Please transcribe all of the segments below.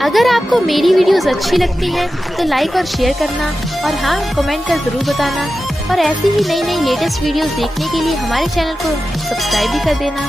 अगर आपको मेरी वीडियोस अच्छी लगती है तो लाइक और शेयर करना, और हाँ कमेंट कर ज़रूर बताना। और ऐसी ही नई नई लेटेस्ट वीडियोस देखने के लिए हमारे चैनल को सब्सक्राइब भी कर देना।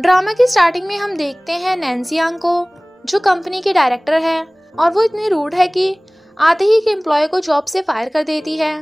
ड्रामा की स्टार्टिंग में हम देखते हैं नैन्सी आंग को, जो कंपनी के डायरेक्टर है, और वो इतनी रूड है कि आते ही एक एम्प्लॉय को जॉब से फायर कर देती है।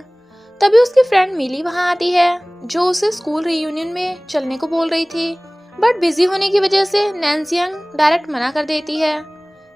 तभी उसकी फ्रेंड मिली वहाँ आती है, जो उसे स्कूल रीयूनियन में चलने को बोल रही थी। बट बिज़ी होने की वजह से नैन्सियांग डायरेक्ट मना कर देती है।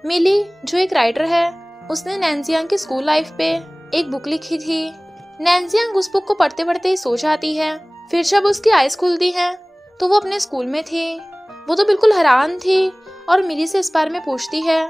मिली, जो एक राइटर है, उसने नैन्सियांग की स्कूल लाइफ पे एक बुक लिखी थी। नैन्सियांग उस बुक को पढ़ते पढ़ते ही सो जाती है। फिर जब उसकी आइस खुलती है तो वो अपने स्कूल में थी। वो तो बिल्कुल हैरान थी और मिली से इस बारे में पूछती है।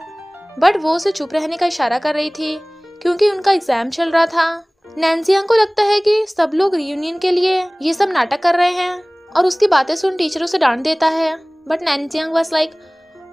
बट वो उसे चुप रहने का इशारा कर रही थी, क्योंकि उनका एग्ज़ाम चल रहा था। नैन्सियांग को लगता है कि सब लोग रियूनियन के लिए ये सब नाटक कर रहे हैं। और उसकी बातें सुन टीचर उसे डांट देता है। बट नैनजियांग बस लाइक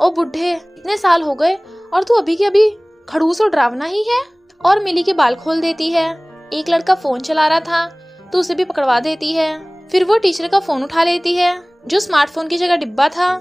ओ बुढ़े, इतने साल हो गए और तू अभी के अभी खड़ूस और डरावना ही है? और मिली के बाल खोल देती है। एक लड़का फ़ोन चला रहा था तो उसे भी पकड़वा देती है। फिर वो टीचर का फ़ोन उठा लेती है, जो स्मार्टफ़ोन की जगह डिब्बा था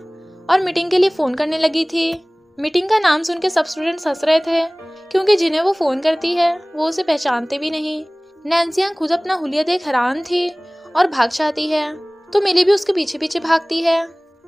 और मीटिंग के लिए फ़ोन करने लगी थी। मीटिंग का नाम सुन के सब स्टूडेंट्स हंस रहे थे, क्योंकि जिन्हें वो फ़ोन करती है, वो उसे पहचानते भी नहीं। नैन्सिया खुद अपना हुलिया देख हैरान थी और भाग जाती है। तो मिली भी उसके पीछे पीछे भागती है।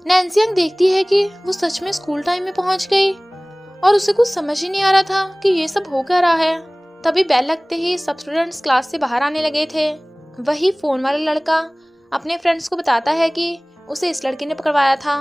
नैन्सियंग देखती है कि वो सच में स्कूल टाइम में पहुँच गई और उसे कुछ समझ ही नहीं आ रहा था कि ये सब हो क्या रहा है। तभी बैल लगते ही सब स्टूडेंट्स क्लास से बाहर आने लगे थे। वही फ़ोन वाला लड़का अपने फ्रेंड्स को बताता है कि उसे इस लड़के ने पकड़वाया था।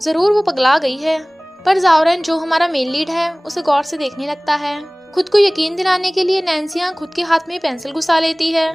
ज़रूर वो पगला गई है, पर जावरन जो हमारा मेन लीड है, उसे गौर से देखने लगता है। खुद को यकीन दिलाने के लिए नैन्सिया खुद के हाथ में पेंसिल घुसा लेती है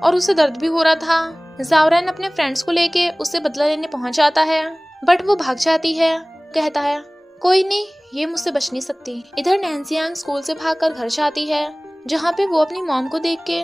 और उसे दर्द भी हो रहा था। जावरन अपने फ्रेंड्स को लेके उससे बदला लेने पहुँच जाता है बट वो भाग जाती है। कहता है, कोई नहीं, ये मुझसे बच नहीं सकती। इधर नैन्सियांग स्कूल से भागकर घर जाती है, जहाँ पे वो अपनी मॉम को देख के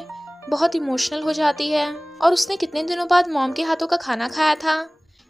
बहुत इमोशनल हो जाती है, और उसने कितने दिनों बाद मॉम के हाथों का खाना खाया था।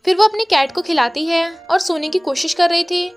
फिर वो अपने कैट को खिलाती है और सोने की कोशिश कर रही थी,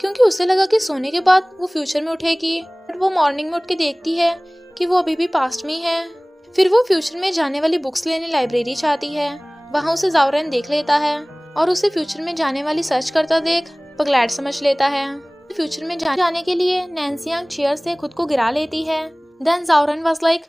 क्योंकि उसे लगा कि सोने के बाद वो फ्यूचर में उठेगी। बट वो मॉर्निंग में उठ के देखती है कि वो अभी भी पास्ट में ही है। फिर वो फ्यूचर में जाने वाली बुक्स लेने लाइब्रेरी चाहती है। वहाँ उसे जावरन देख लेता है और उसे फ्यूचर में जाने वाली सर्च करता देख पगलैड समझ लेता है। फ्यूचर में जाने के लिए नैन्सियांग चेयर से खुद को गिरा लेती है। देन जावरन वाज लाइक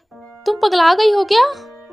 तुम पगला गई हो क्या?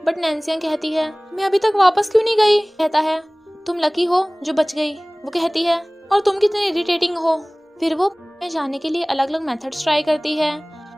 बट नैन्सियांग कहती है, मैं अभी तक वापस क्यों नहीं गई? कहता है, तुम लकी हो जो बच गई। वो कहती है, और तुम कितने इरिटेटिंग हो? फिर वो जाने के लिए अलग अलग मेथड्स ट्राई करती है,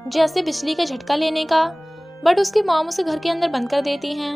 जैसे बिजली का झटका लेने का। बट उसकी मॉम उसे घर के अंदर बंद कर देती हैं।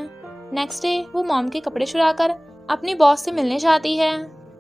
नेक्स्ट डे वो मॉम के कपड़े छुड़ाकर अपनी बॉस से मिलने जाती है।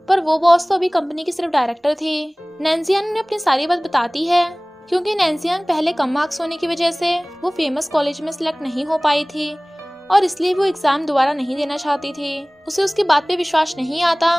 पर वो बॉस तो अभी कंपनी की सिर्फ़ डायरेक्टर थी। नैन्सियन ने अपनी सारी बात बताती है, क्योंकि नैन्सियन पहले कम मार्क्स होने की वजह से वो फ़ेमस कॉलेज में सिलेक्ट नहीं हो पाई थी, और इसलिए वो एग्ज़ाम दोबारा नहीं देना चाहती थी। उसे उसकी बात पे विश्वास नहीं आता,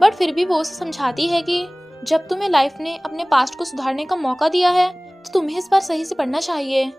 बट फिर भी वो उसे समझाती है कि जब तुम्हें लाइफ ने अपने पास्ट को सुधारने का मौका दिया है तो तुम्हें इस बार सही से पढ़ना चाहिए।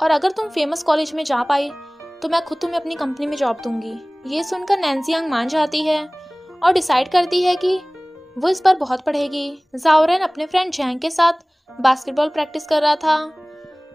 और अगर तुम फ़ेमस कॉलेज में जा पाई तो मैं खुद तुम्हें अपनी कंपनी में जॉब दूँगी। ये सुनकर नैन्सी अंग मान जाती है और डिसाइड करती है कि वो इस बार बहुत पढ़ेगी। जावरन अपने फ्रेंड जैंग के साथ बास्केटबॉल प्रैक्टिस कर रहा था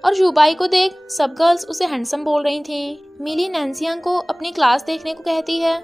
और यूबाई को देख सब गर्ल्स उसे हैंडसम बोल रही थी। मिली नैन्सियांग को अपनी क्लास देखने को कहती है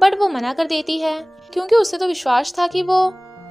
बट वो मना कर देती है, क्योंकि उसे तो विश्वास था कि वो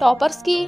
टॉपर्स की,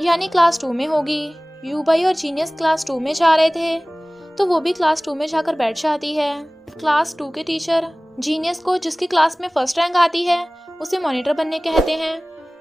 यानी क्लास टू में होगी। यूबाई और जीनियस क्लास टू में जा रहे थे। तो वो भी क्लास टू में जाकर बैठ जाती है। क्लास टू के टीचर जीनियस को जिसकी क्लास में फ़र्स्ट रैंक आती है, उसे मॉनिटर बनने कहते हैं।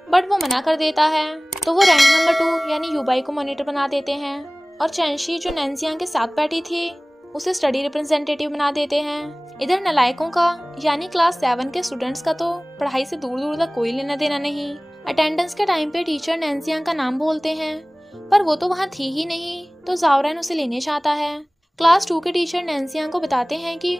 बट वो मना कर देता है। तो वो रैंक नंबर टू यानी यूबाई को मॉनिटर बना देते हैं। और चैंशी जो नैन्सिया के साथ बैठी थी, उसे स्टडी रिप्रेजेंटेटिव बना देते हैं। इधर नलायकों का, यानी क्लास सेवन के स्टूडेंट्स का तो पढ़ाई से दूर दूर तक कोई लेना देना नहीं। अटेंडेंस के टाइम पे टीचर नैन्सिया का नाम बोलते हैं। पर वो तो वहाँ थी ही नहीं तो जावरन उसे लेने चाहता है। क्लास टू के टीचर नैन्सिया को बताते हैं कि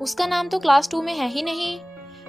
उसका नाम तो क्लास टू में है ही नहीं।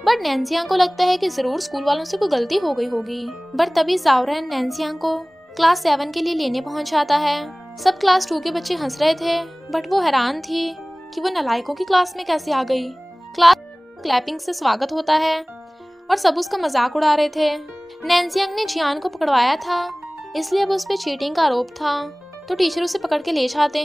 बट नैन्सिया को लगता है कि ज़रूर स्कूल वालों से कोई गलती हो गई होगी। बट तभी जावरन नैन्सिया को क्लास सेवन के लिए लेने पहुँच जाता है। सब क्लास टू के बच्चे हंस रहे थे, बट वो हैरान थी कि वो नलायकों की क्लास में कैसे आ गई। क्लास क्लैपिंग से स्वागत होता है और सब उसका मज़ाक उड़ा रहे थे। नैन्सियांग ने जियान को पकड़वाया था, इसलिए अब उस पर चीटिंग का आरोप था। तो टीचर उसे पकड़ के ले जाते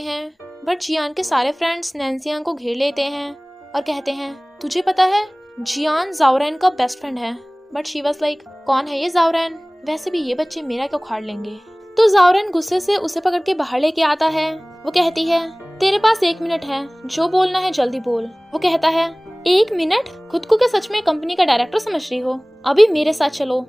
हैं। बट जियान के सारे फ्रेंड्स नैन्सियांग को घेर लेते हैं और कहते हैं, तुझे पता है, जियान जावरैन का बेस्ट फ्रेंड है बट शी वॉज़ लाइक कौन है ये जावरैन वैसे भी ये बच्चे मेरा क्यों खाड़ लेंगे? तो जावरन गुस्से से उसे पकड़ के बाहर लेके आता है। वो कहती है, तेरे पास एक मिनट है, जो बोलना है जल्दी बोल। वो कहता है, एक मिनट खुद को क्या सच में कंपनी का डायरेक्टर समझ रही हो? अभी मेरे साथ चलो।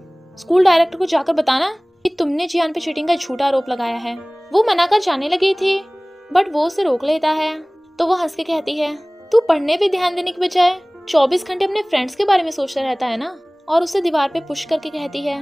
स्कूल डायरेक्टर को जाकर बताना कि तुमने जियान पे चीटिंग का झूठा आरोप लगाया है। वो मना कर जाने लगी थी। बट वो उसे रोक लेता है। तो वो हंस के कहती है, तू पढ़ने पे ध्यान देने के बजाय चौबीस घंटे अपने फ्रेंड्स के बारे में सोचता रहता है ना? और उसे दीवार पे पुश करके कहती है,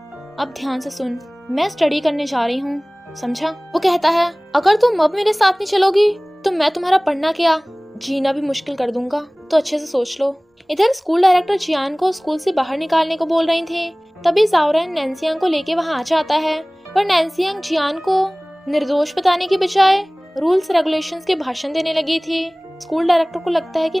अब ध्यान से सुन, मैं स्टडी करने जा रही हूँ, समझा? वो कहता है, अगर तुम अब मेरे साथ नहीं चलोगी तो मैं तुम्हारा पढ़ना क्या? जीना भी मुश्किल कर दूँगा तो अच्छे से सोच लो। इधर स्कूल डायरेक्टर जियान को स्कूल से बाहर निकालने को बोल रही थी। तभी जावरन नैन्सियांग को लेके वहाँ आ जाता है, पर नैन्सियांग जियान को निर्दोष बताने के बजाय रूल्स रेगुलेशंस के भाषण देने लगी थी। स्कूल डायरेक्टर को लगता है कि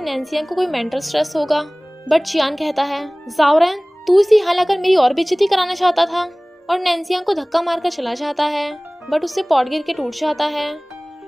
नैन्सियांग को कोई मेंटल स्ट्रेस होगा। बट चियान कहता है जावरन तू इसी हाल आकर मेरी और बेचती कराना चाहता था और नैन्सियांग को धक्का मारकर चला जाता है, बट उससे पॉट गिर के टूट जाता है।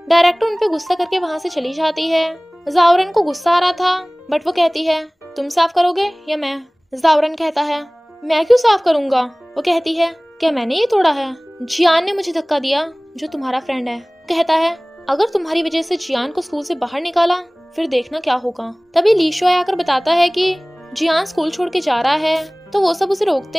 डायरेक्टर उन पे गुस्सा करके वहाँ से चली जाती है। जावरन को गुस्सा आ रहा था, बट वो कहती है, तुम साफ़ करोगे या मैं? जावरन कहता है, मैं क्यों साफ़ करूँगा? वो कहती है, क्या मैंने ये तोड़ा है? जियान ने मुझे धक्का दिया, जो तुम्हारा फ्रेंड है। कहता है अगर तुम्हारी वजह से जियान को स्कूल से बाहर निकाला, फिर देखना क्या होगा। तभी लीशो आकर बताता है कि जियान स्कूल छोड़ के जा रहा है तो वो सब उसे रोकते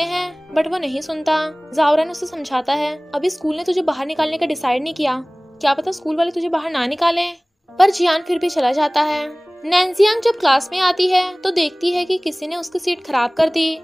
हैं, बट वो नहीं सुनता। जावरन उसे समझाता है, अभी स्कूल ने तुझे बाहर निकालने का डिसाइड नहीं किया। क्या पता स्कूल वाले तुझे बाहर ना निकाले? पर जियान फिर भी चला जाता है। नैन्सियांग जब क्लास में आती है तो देखती है कि किसी ने उसकी सीट खराब कर दी।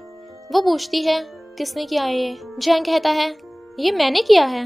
वो पूछती है, किसने किया ये? जैंग कहता है, ये मैंने किया है।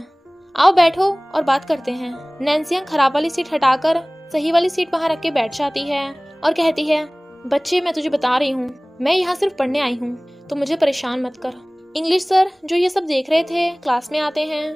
आओ बैठो और बात करते हैं। नैन्सियांग खराब वाली सीट हटाकर सही वाली सीट वहाँ रख के बैठ जाती है और कहती है, बच्चे, मैं तुझे बता रही हूँ, मैं यहाँ सिर्फ़ पढ़ने आई हूँ तो मुझे परेशान मत कर। इंग्लिश सर जो ये सब देख रहे थे क्लास में आते हैं।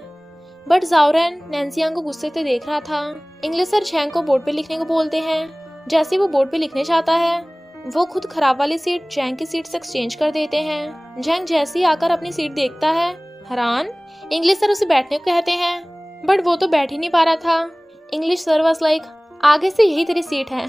बट जावरन नैन्सियांग को गुस्से से देख रहा था। इंग्लिश सर झैंग को बोर्ड पे लिखने को बोलते हैं। जैसे वो बोर्ड पे लिखने जाता है, वो खुद खराब वाली सीट जैंग की सीट से एक्सचेंज कर देते हैं। जैंग जैसे ही आकर अपनी सीट देखता है, हैरान इंग्लिश सर उसे बैठने को कहते हैं बट वो तो बैठ ही नहीं पा रहा था। इंग्लिश सर वॉज़ लाइक आगे से यही तेरी सीट है।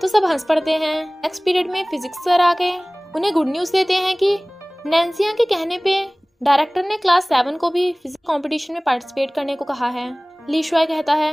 तो सब हंस पड़ते हैं। नेक्स्ट पीरियड में फिजिक्स सर आ गए। उन्हें गुड न्यूज़ देते हैं कि नैन्सिया के कहने पे डायरेक्टर ने क्लास सेवन को भी फिजिक्स कंपटीशन में पार्टिसिपेट करने को कहा है। ली शुआई कहता है,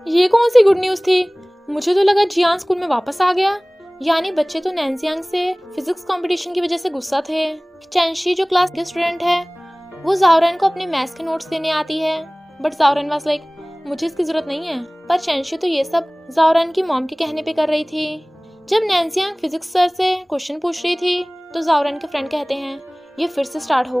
ये कौन सी गुड न्यूज़ थी? मुझे तो लगा जियान स्कूल में वापस आ गया। यानी बच्चे तो नैन्सियांग से फिजिक्स कंपटीशन की वजह से गुस्सा थे। चैंशी जो क्लास के स्टूडेंट है वो जावरन को अपने मैथ्स के नोट्स देने आती है। बट जावरन वाज लाइक मुझे इसकी ज़रूरत नहीं है। पर चैंशी तो ये सब जावरन की मॉम के कहने पे कर रही थी। जब नैन्सियांग फिजिक्स सर से क्वेश्चन पूछ रही थी तो जावरन के फ्रेंड कहते हैं, ये फिर से स्टार्ट हो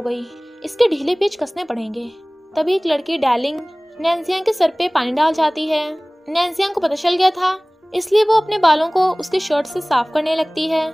गई। इसके ढीले पेज कसने पड़ेंगे। तभी एक लड़की डैलिंग नैन्सियांग के सर पे पानी डाल जाती है। नैन्सियांग को पता चल गया था, इसलिए वो अपने बालों को उसके शर्ट से साफ़ करने लगती है।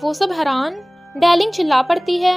वो सब हैरान। डैलिंग चिल्ला पड़ती है।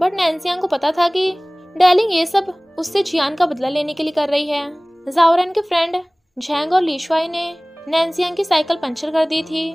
बट नैन्सियांग को पता था कि डैलिंग ये सब उससे जियान का बदला लेने के लिए कर रही है। जावरन के फ्रेंड झैंग और लीशवाई ने नैन्सियांग की साइकिल पंचर कर दी थी,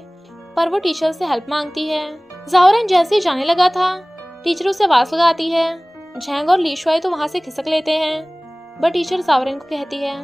पर वो टीचर से हेल्प मांगती है। जावरन जैसे ही जाने लगा था, टीचर उसे आवाज़ लगाती है, झैंग और लीशवाई तो वहाँ से खिसक लेते हैं। बट टीचर जावरन को कहती है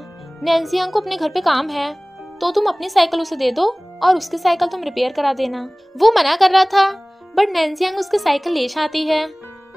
नैन्सियांग को अपने घर पे काम है तो तुम अपनी साइकिल उसे दे दो और उसकी साइकिल तुम रिपेयर करा देना। वो मना कर रहा था, बट नैन्सियांग उसकी साइकिल ले जाती है,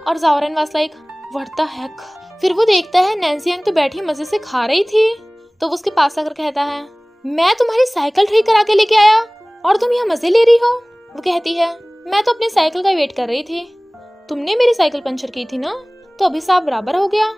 और जावरन वास लाइक वरता है फिर वो देखता है नैन्सियांग तो बैठी मज़े से खा रही थी तो वो उसके पास आकर कहता है, मैं तुम्हारी साइकिल ठीक करा के लेके आया और तुम यहाँ मज़े ले रही हो? वो कहती है, मैं तो अपनी साइकिल का वेट कर रही थी। तुमने मेरी साइकिल पंचर की थी ना तो अभी साफ़ बराबर हो गया।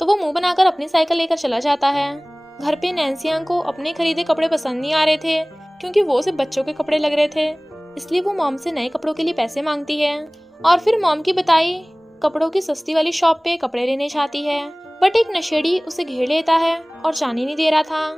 तो वो मुँह बनाकर अपनी साइकिल लेकर चला जाता है। घर पे नैन्सियांग को अपने खरीदे कपड़े पसंद नहीं आ रहे थे, क्योंकि वो सिर्फ़ बच्चों के कपड़े लग रहे थे। इसलिए वो मॉम से नए कपड़ों के लिए पैसे मांगती है। और फिर मॉम की बताई कपड़ों की सस्ती वाली शॉप पे कपड़े लेने जाती है। बट एक नशेड़ी उसे घेर लेता है और जाने नहीं दे रहा था।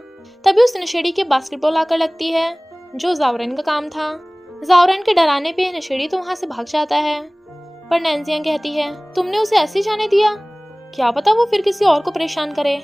तभी उस नशेड़ी के बास्केटबॉल आकर लगती है, जो जावरन का काम था। जावरन के डराने पे नशेड़ी तो वहाँ से भाग जाता है। पर नैन्सिया कहती है, तुमने उसे ऐसे जाने दिया? क्या पता वो फिर किसी और को परेशान करे?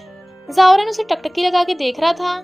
जावरन उसे टकटकी लगा के देख रहा था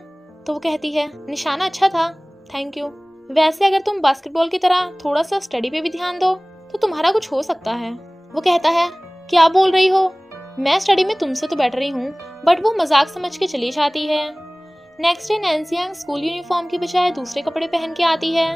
तो वो कहती है, निशाना अच्छा था थैंक यू वैसे अगर तुम बास्केटबॉल की तरह थोड़ा सा स्टडी पे भी ध्यान दो तो तुम्हारा कुछ हो सकता है। वो कहता है, क्या बोल रही हो? मैं स्टडी में तुमसे तो बैठ रही हूँ बट वो मज़ाक समझ के चली जाती है। नेक्स्ट डे नैन्सियांग स्कूल यूनिफॉर्म की बजाय दूसरे कपड़े पहन के आती है।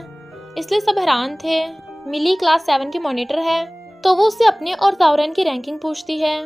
इसलिए सब हैरान थे। मिली क्लास सेवन की मॉनिटर है तो वो उससे अपने और तावरन की रैंकिंग पूछती है।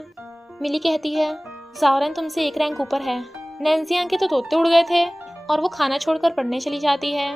मिली कहती है जावरन तुमसे एक रैंक ऊपर है। नैन्सियांग के तो तोते उड़ गए थे, और वो खाना छोड़कर पढ़ने चली जाती है।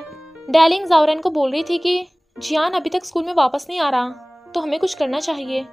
डैलिंग जावरन को बोल रही थी कि, जियान, अभी तक स्कूल में वापस नहीं आ रहा तो हमें कुछ करना चाहिए।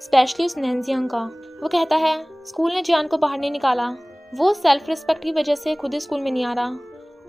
स्पेशली उस नैन्सियांग का। वो कहता है, स्कूल ने जियान को बाहर नहीं निकाला। वो सेल्फ रिस्पेक्ट की वजह से खुद ही स्कूल में नहीं आ रहा।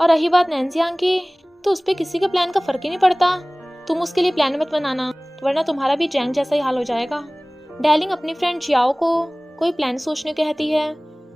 और रही बात नैन्सियांग की तो उस पर किसी के प्लान का फ़र्क ही नहीं पड़ता। तुम उसके लिए प्लान मत बनाना, वरना तुम्हारा भी जैंग जैसा ही हाल हो जाएगा। डैलिंग अपनी फ्रेंड जियाओ को कोई प्लान सोचने कहती है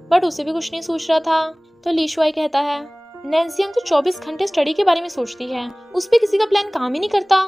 बट उसे भी कुछ नहीं सोच रहा था। तो लीशुआई कहता है नैन्सियांग तो 24 घंटे स्टडी के बारे में सोचती है। उस पर किसी का प्लान काम ही नहीं करता।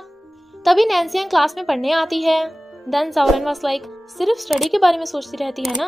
तभी नैन्सियांग क्लास में पढ़ने आती है। देन जावरन वाज लाइक सिर्फ़ स्टडी के बारे में सोचती रहती है ना?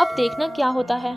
अब देखना क्या होता है।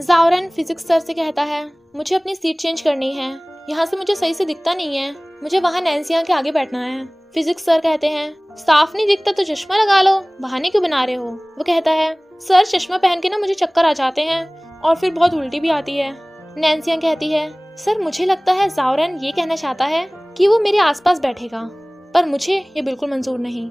जावरन फिजिक्स सर से कहता है, मुझे अपनी सीट चेंज करनी है। यहाँ से मुझे सही से दिखता नहीं है। मुझे वहाँ नैन्सियांग के आगे बैठना है। फिजिक्स सर कहते हैं, साफ़ नहीं दिखता तो चश्मा लगा लो। बहाने क्यों बना रहे हो? वो कहता है, सर, चश्मा पहन के ना मुझे चक्कर आ जाते हैं और फिर बहुत उल्टी भी आती है। नैन्सियांग कहती है, सर, मुझे लगता है जावरन ये कहना चाहता है कि वो मेरे आसपास बैठेगा। पर मुझे ये बिल्कुल मंजूर नहीं।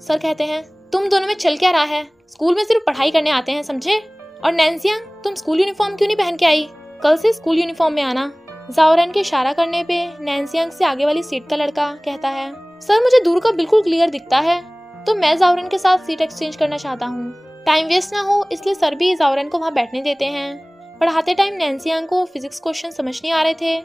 सर कहते हैं, तुम दोनों में चल क्या रहा है? स्कूल में सिर्फ़ पढ़ाई करने आते हैं, समझे? और नैन्सिया, तुम स्कूल यूनिफॉर्म क्यों नहीं पहन के आई? कल से स्कूल यूनिफॉर्म में आना। जावरन के इशारा करने पे नैन्सियांग से आगे वाली सीट का लड़का कहता है, सर, मुझे दूर का बिल्कुल क्लियर दिखता है। तो मैं जावरन के साथ सीट एक्सचेंज करना चाहता हूँ। टाइम वेस्ट ना हो, इसलिए सर भी जावरन को वहाँ बैठने देते हैं। पढ़ाते टाइम नैन्सियांग को फिजिक्स क्वेश्चन समझ नहीं आ रहे थे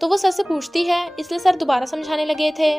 तो वो सर से पूछती है, इसलिए सर दोबारा समझाने लगे थे।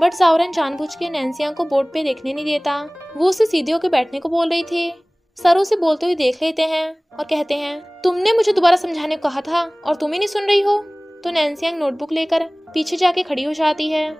बट जावरन जानबूझ के नैन्सियांग को बोर्ड पे देखने नहीं देता। वो उसे सीधे होकर बैठने को बोल रही थी। सर उसे बोलते हुए देख लेते हैं और कहते हैं, तुमने मुझे दोबारा समझाने को कहा था और तुम ही नहीं सुन रही हो? तो नैन्सियांग नोटबुक लेकर पीछे जाके खड़ी हो जाती है।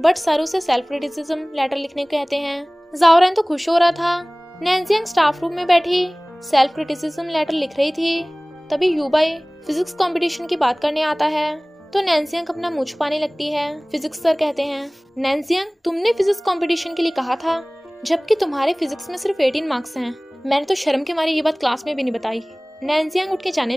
बट सर उसे सेल्फ क्रिटिसिज्म लेटर लिखने को कहते हैं जावरन तो खुश हो रहा था। नैन्सियांग स्टाफ रूम में बैठी सेल्फ क्रिटिसिज्म लेटर लिख रही थी। तभी यूबाई फिजिक्स कंपटीशन की बात करने आता है। तो नैन्सियांग अपना मुँह छुपाने लगती है। फिजिक्स सर कहते हैं नैन्सियांग तुमने फिजिक्स कंपटीशन के लिए कहा था, जबकि तुम्हारे फिजिक्स में सिर्फ़ 18 मार्क्स हैं। मैंने तो शर्म के मारे ये बात क्लास में भी नहीं बताई। नैन्सियांग उठ के जाने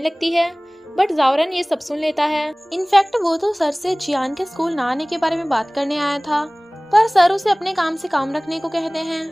लगती है बट जावरन ये सब सुन लेता है। इनफैक्ट वो तो सर से जियान के स्कूल ना आने के बारे में बात करने आया था, पर सर उसे अपने काम से काम रखने को कहते हैं।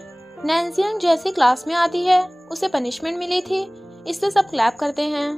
नैन्सियांग जैसे क्लास में आती है, उसे पनिशमेंट मिली थी इसलिए सब क्लैप करते हैं।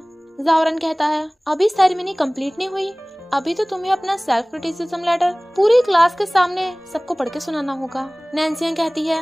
जावरन कहता है, अभी सेरेमनी कंप्लीट नहीं हुई अभी तो तुम्हें अपना सेल्फ क्रिटिसिज्म लेटर पूरी क्लास के सामने सबको पढ़ के सुनाना होगा। नैन्सियांग कहती है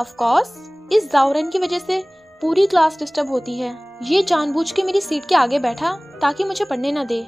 ऑफ़ कोर्स इस जावरन की वजह से पूरी क्लास डिस्टर्ब होती है। ये जानबूझ के मेरी सीट के आगे बैठा ताकि मुझे पढ़ने न दे।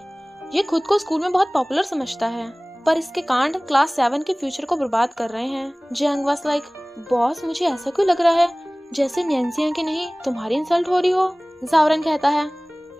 ये खुद को स्कूल में बहुत पॉपुलर समझता है, पर इसके कांड क्लास सेवन के फ्यूचर को बर्बाद कर रहे हैं। जंग वास लाइक बॉस मुझे ऐसा क्यों लग रहा है? जैसे नैन्सिया के नहीं, तुम्हारी इंसल्ट हो रही हो। जावरन कहता है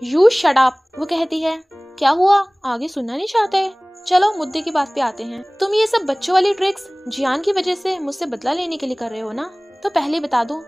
यू शडाप वो कहती है क्या हुआ? आगे सुनना नहीं चाहते? चलो, मुद्दे की बात पे आते हैं। तुम ये सब बच्चों वाली ट्रिक्स जियान की वजह से मुझसे बदला लेने के लिए कर रहे हो ना? तो पहले बता दो,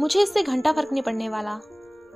मुझे इससे घंटा फ़र्क नहीं पड़ने वाला।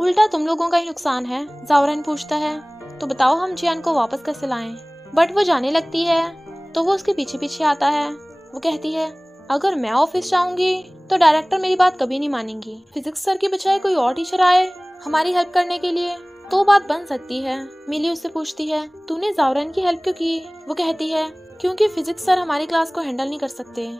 उल्टा तुम लोगों का ही नुकसान है। जावरन पूछता है तो बताओ हम जियान को वापस कैसे लाएँ? बट वो जाने लगती है तो वो उसके पीछे पीछे आता है। वो कहती है, अगर मैं ऑफ़िस जाऊँगी तो डायरेक्टर मेरी बात कभी नहीं मानेंगी। फिजिक्स सर की बजाय कोई और टीचर आए हमारी हेल्प करने के लिए? तो बात बन सकती है। मिली उससे पूछती है, तूने जावरन की हेल्प क्यों की? वो कहती है, क्योंकि फिजिक्स सर हमारी क्लास को हैंडल नहीं कर सकते।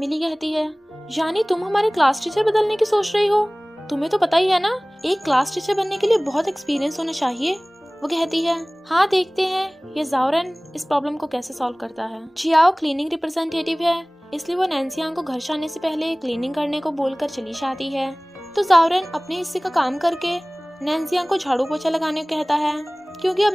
मिली कहती है, यानी तुम हमारे क्लास टीचर बदलने की सोच रही हो? तुम्हें तो पता ही है ना, एक क्लास टीचर बनने के लिए बहुत एक्सपीरियंस होना चाहिए। वो कहती है हाँ देखते हैं, ये जावरन इस प्रॉब्लम को कैसे सॉल्व करता है? जियाओ क्लीनिंग रिप्रेजेंटेटिव है। इसलिए वो नैन्सियांग को घर जाने से पहले क्लीनिंग करने को बोलकर चली जाती है। तो जावरन अपने हिस्से का काम करके नैन्सियांग को झाड़ू पोछा लगाने को कहता है, क्योंकि अब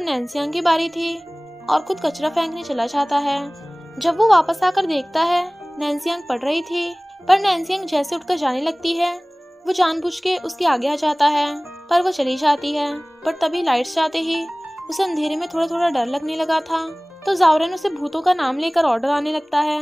नैन्सियांग की बारी थी और खुद कचरा फेंकने चला जाता है। जब वो वापस आकर देखता है नैन्सियांग पढ़ रही थी, पर नैन्सियांग जैसे उठकर जाने लगती है। वो जानबूझ के उसके आगे आ जाता है, पर वो चली जाती है, पर तभी लाइट्स जाते ही उसे अंधेरे में थोड़ा थोड़ा डर लगने लगा था। तो जावरन उसे भूतों का नाम लेकर ऑर्डर आने लगता है,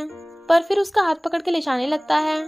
पर फिर उसका हाथ पकड़ के ले जाने लगता है।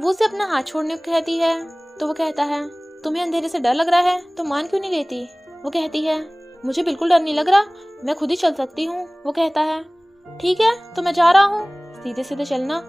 वो उसे अपना हाथ छोड़ने को कहती है तो वो कहता है तुम्हें अंधेरे से डर लग रहा है? तो मान क्यों नहीं लेती? वो कहती है, मुझे बिल्कुल डर नहीं लग रहा। मैं खुद ही चल सकती हूँ, वो कहता है। ठीक है तो मैं जा रहा हूँ। सीधे सीधे चलना।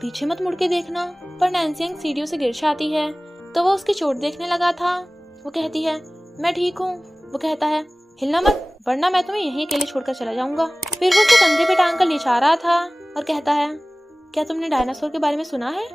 पीछे मत मुड़ के देखना, पर नैन्सिंग सीढ़ियों से गिर जाती है। तो वो उसकी चोट देखने लगा था। वो कहती है, मैं ठीक हूँ। वो कहता है, हिलना मत, वरना मैं तुम्हें यहीं अकेले छोड़कर चला जाऊँगा। फिर वो उसके कंधे पे टांग कर ले जा रहा था और कहता है, क्या तुमने डायनासोर के बारे में सुना है?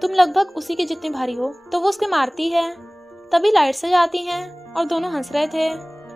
तुम लगभग उसी के जितने भारी हो। तो वो उसके मारती है। तभी लाइट से जाती हैं और दोनों हंस रहे थे।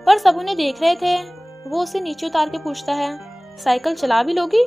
पर सब उन्हें देख रहे थे। वो उसे नीचे उतार के पूछता है, साइकिल चला भी लोगी?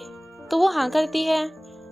तो वो हाँ करती है,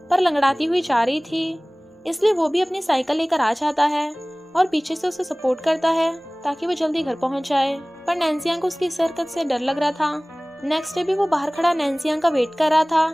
पर लंगड़ाती हुई जा रही थी। इसलिए वो भी अपनी साइकिल लेकर आ जाता है और पीछे से उसे सपोर्ट करता है ताकि वो जल्दी घर पहुँच जाए। पर नैन्सिया को उसकी इस हरकत से डर लग रहा था। नेक्स्ट डे भी वो बाहर खड़ा नैन्सिया का वेट कर रहा था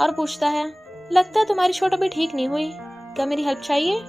और पूछता है, लगता है तुम्हारी छोट अभी ठीक नहीं हुई? क्या मेरी हेल्प चाहिए?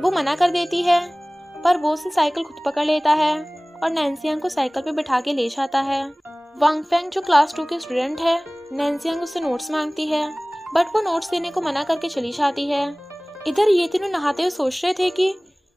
वो मना कर देती है। पर वो उसे साइकिल खुद पकड़ लेता है और नैन्सियांग को साइकिल पे बिठा के ले जाता है। वांग फेंग जो क्लास टू के स्टूडेंट है, नैन्सियांग उससे नोट्स मांगती है, बट वो नोट्स देने को मना करके चली जाती है। इधर ये तीनों नहाते हुए सोच रहे थे कि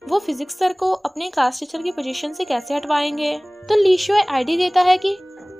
वो फिजिक्स सर को अपने क्लास टीचर की पोजीशन से कैसे हटवाएँगे। तो लीशो आईडी देता है कि,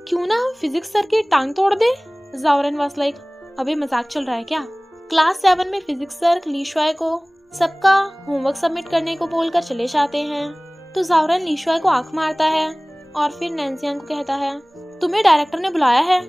क्यों ना हम फिजिक्स सर की टांग तोड़ दे? जावरन वास लाइक अभी मज़ाक चल रहा है क्या? क्लास सेवन में फिजिक्स सर लीशुआई को सबका होमवर्क सबमिट करने को बोलकर चले जाते हैं। तो जावरन लीशुआई को आँख मारता है और फिर नैन्सियांग को कहता है, तुम्हें डायरेक्टर ने बुलाया है?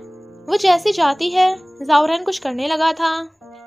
वो जैसे जाती है जावरन कुछ करने लगा था।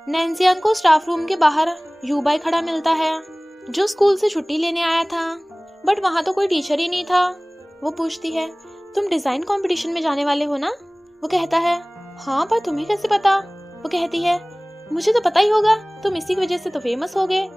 नैन्सियांग को स्टाफ रूम के बाहर यूबाई खड़ा मिलता है, जो स्कूल से छुट्टी लेने आया था। बट वहाँ तो कोई टीचर ही नहीं था। वो पूछती है, तुम डिज़ाइन कंपटीशन में जाने वाले हो ना? वो कहता है हाँ पर तुम्हें कैसे पता? वो कहती है मुझे तो पता ही होगा, तुम इसी वजह से तो फ़ेमस हो गए।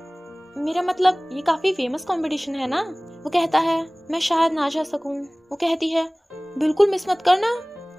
मेरा मतलब ये काफ़ी फ़ेमस कंपटीशन है ना? वो कहता है, मैं शायद ना जा सकूँ। वो कहती है, बिल्कुल मिस मत करना।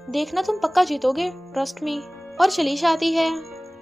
देखना तुम पक्का जीतोगे ट्रस्ट मी और चली जाती है।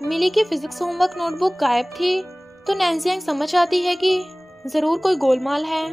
मिली की फिजिक्स होमवर्क नोटबुक गायब थी तो नैन्सियांग समझ आती है कि ज़रूर कोई गोलमाल है।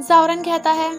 जावरन कहता है,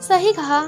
सही कहा।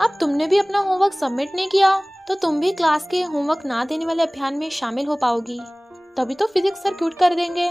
अब तुमने भी अपना होमवर्क सबमिट नहीं किया तो तुम भी क्लास के होमवर्क ना देने वाले अभियान में शामिल हो पाओगी। तभी तो फिजिक्स सर क्यूट कर देंगे।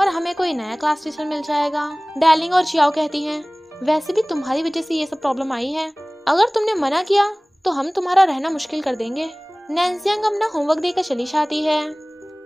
और हमें कोई नया क्लास टीचर मिल जाएगा। डैलिंग और चियाओ कहती हैं, वैसे भी तुम्हारी वजह से ये सब प्रॉब्लम आई है। अगर तुमने मना किया तो हम तुम्हारा रहना मुश्किल कर देंगे। नैन्सियांग अपना होमवर्क देकर चली जाती है।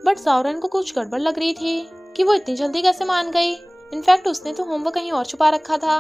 बट सौरन को कुछ गड़बड़ लग रही थी कि वो इतनी जल्दी कैसे मान गई। इनफैक्ट उसने तो होमवर्क कहीं और छुपा रखा था।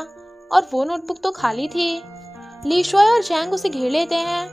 और वो नोटबुक तो खाली थी। लीशुआ और जैंग उसे घेर लेते हैं।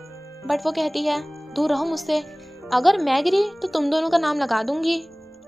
बट वो कहती है, दूर रहो मुझसे। अगर मैं गिरी तो तुम दोनों का नाम लगा दूँगी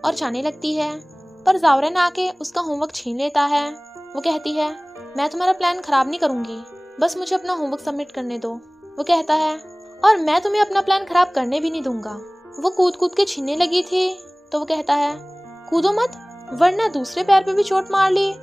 और जाने लगती है। पर जावरन आके उसका होमवर्क छीन लेता है। वो कहती है, मैं तुम्हारा प्लान खराब नहीं करूँगी। बस मुझे अपना होमवर्क सबमिट करने दो। वो कहता है, और मैं तुम्हें अपना प्लान खराब करने भी नहीं दूँगा। वो कूद कूद के छीनने लगी थी तो वो कहता है, कूदो मत, वरना दूसरे पैर पे भी चोट मार ली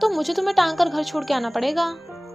तो मुझे तुम्हें टांग कर घर छोड़ के आना पड़ेगा।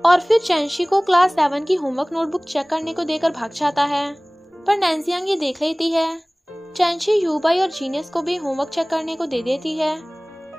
और फिर चैंशी को क्लास सेवन की होमवर्क नोटबुक चेक करने को देकर भाग जाता है। पर नैन्सियांग ये देख लेती है। चैंशी यूबाई और जीनियस को भी होमवर्क चेक करने को दे देती है।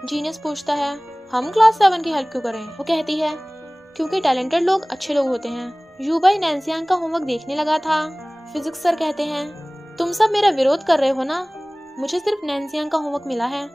जीनियस पूछता है, हम क्लास सेवन की हेल्प क्यों करें वो कहती है, क्योंकि टैलेंटेड लोग अच्छे लोग होते हैं। यूबाई नैन्सियांग का होमवर्क देखने लगा था। फिजिक्स सर कहते हैं, तुम सब मेरा विरोध कर रहे हो ना? मुझे सिर्फ़ नैन्सियांग का होमवर्क मिला है।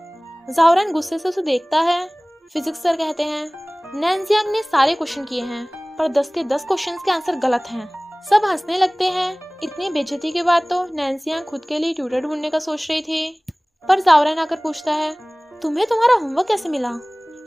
जावरन गुस्से से उसे देखता है। फिजिक्स सर कहते हैं नैन्सियांग ने सारे क्वेश्चन किए हैं, पर दस के दस क्वेश्चन के आंसर गलत हैं। सब हंसने लगते हैं। इतनी बेजती के बाद तो नैन्सियांग खुद के लिए ट्यूटर ढूँढने का सोच रही थी। पर जावरन आकर पूछता है, तुम्हें तुम्हारा होमवर्क कैसे मिला?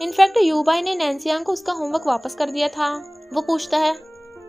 इनफैक्ट यूबाई ने नैन्सियांग को उसका होमवर्क वापस कर दिया था। वो पूछता है,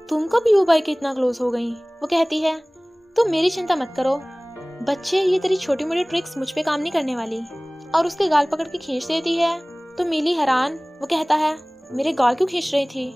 तुम कब यूबाई के इतना क्लोज हो गई? वो कहती है, तुम मेरी चिंता मत करो। बच्चे, ये तेरी छोटी मोटी ट्रिक्स मुझ पे काम नहीं करने वाली। और उसके गाल पकड़ के खींच देती है। तो मिली हैरान? वो कहता है, मेरे गाल क्यों खींच रही थी?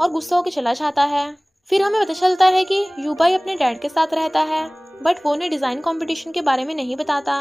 और गुस्सा होकर चला जाता है। फिर हमें पता चलता है कि यूबाई अपने डैड के साथ रहता है बट वो उन्हें डिज़ाइन कंपटीशन के बारे में नहीं बताता।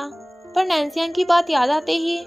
पर नैन्सियांग की बात याद आते ही,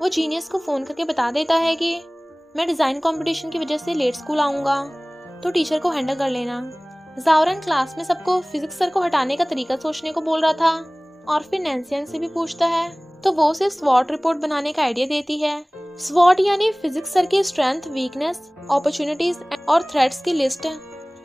वो जीनियस को फ़ोन करके बता देता है कि मैं डिज़ाइन कंपटीशन की वजह से लेट स्कूल आऊँगा तो टीचर को हैंडल कर लेना। जावरन क्लास में सबको फिजिक्स सर को हटाने का तरीका सोचने को बोल रहा था, और फिर नैन्सियांग से भी पूछता है तो वो उसे स्वॉट रिपोर्ट बनाने का आइडिया देती है। स्वॉट यानी फिजिक्स सर की स्ट्रेंथ वीकनेस अपॉर्चुनिटीज़ और थ्रेट्स की लिस्ट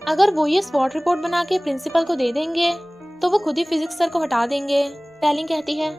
अगर वो ये स्पॉट रिपोर्ट बना के प्रिंसिपल को दे देंगे तो वो खुद ही फिजिक्स सर को हटा देंगे टेलिंग कहती है।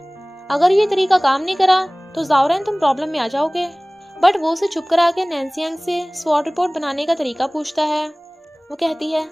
अगर ये तरीका काम नहीं करा तो जावरन तुम प्रॉब्लम में आ जाओगे। बट वो उसे चुप करा के नैन्सियांग से स्वॉट रिपोर्ट बनाने का तरीका पूछता है। वो कहती है,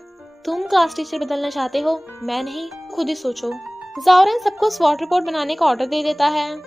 तुम क्लास टीचर बदलना चाहते हो, मैं नहीं, खुद ही सोचो। जावरन सबको स्वॉट रिपोर्ट बनाने का ऑर्डर दे देता है।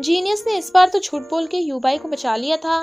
जीनियस ने इस बार तो झूठ बोल के यूबाई को बचा लिया था,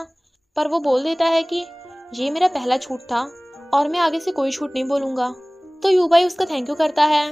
पर वो बोल देता है कि, ये मेरा पहला झूठ था और मैं आगे से कोई छूट नहीं बोलूँगा। तो यूबाई उसका थैंक यू करता है।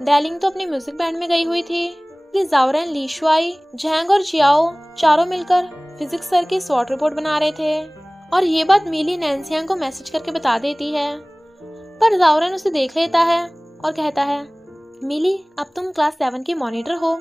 डैलिंग तो अपने म्यूज़िक बैंड में गई हुई थी। जावरन लीशवाई जैंग और चियाओ चारों मिलकर फिजिक्स सर की शॉर्ट रिपोर्ट बना रहे थे। और ये बात मिली नैन्सियांग को मैसेज करके बता देती है। पर जावरन उसे देख लेता है और कहता है, मिली, अब तुम क्लास सेवन की मॉनिटर हो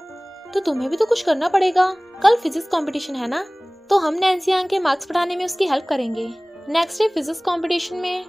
तो तुम्हें भी तो कुछ करना पड़ेगा। कल फिजिक्स कंपटीशन है ना? तो हम नैन्सियांग के मार्क्स बढ़ाने में उसकी हेल्प करेंगे। नेक्स्ट डे फिजिक्स कंपटीशन में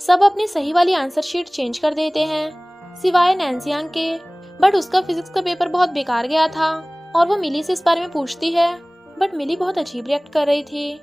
सब अपनी सही वाली आंसर शीट चेंज कर देते हैं। सिवाय नैन्सियांग के बट उसका फिजिक्स का पेपर बहुत बेकार गया था, और वो मिली से इस बारे में पूछती है बट मिली बहुत अजीब रिएक्ट कर रही थी।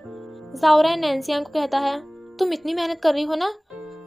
जावरा नैन्सियांग को कहता है, तुम इतनी मेहनत कर रही हो ना?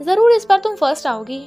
ज़रूर इस बार तुम फ़र्स्ट आओगी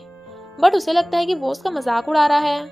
बट उसे लगता है कि वो उसका मज़ाक उड़ा रहा है।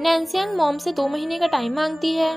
नैन्सियांग मॉम से दो महीने का टाइम मांगती है,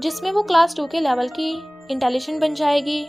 जिसमें वो क्लास टू के लेवल की इंटेलिजेंट बन जाएगी,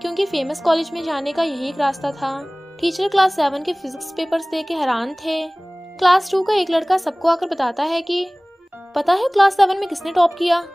क्योंकि फ़ेमस कॉलेज में जाने का यही एक रास्ता था। टीचर क्लास सेवन के फिजिक्स पेपर्स देख के हैरान थे। क्लास टू का एक लड़का सबको आकर बताता है कि, पता है क्लास सेवन में किसने टॉप किया?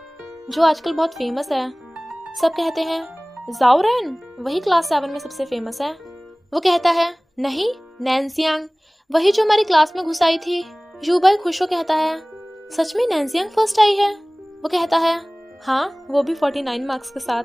जो आजकल बहुत फ़ेमस है। सब कहते हैं, जाओरन, वही क्लास सेवन में सबसे फ़ेमस है। वो कहता है, नहीं, नैन्सियांग, वही जो हमारी क्लास में घुस आई थी। यूबाई खुश हो कहता है, सच में नैन्सियांग फ़र्स्ट आई है? वो कहता है हाँ वो भी फोर्टी नाइन मार्क्स के साथ।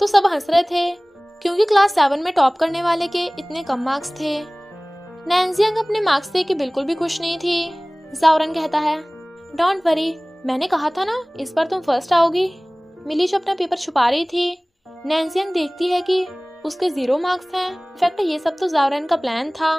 तो सब हंस रहे थे। क्योंकि क्लास सेवन में टॉप करने वाले के इतने कम मार्क्स थे। नैन्सियांग अपने मार्क्स देख के बिल्कुल भी खुश नहीं थी। जावरन कहता है डोंट वरी मैंने कहा था ना, इस बार तुम फ़र्स्ट आओगी। मिली जो अपना पेपर छुपा रही थी नैन्सियांग देखती है कि उसके ज़ीरो मार्क्स हैं। इनफैक्ट ये सब तो जावरन का प्लान था।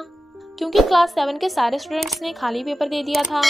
क्योंकि क्लास सेवन के सारे स्टूडेंट्स ने खाली पेपर दे दिया था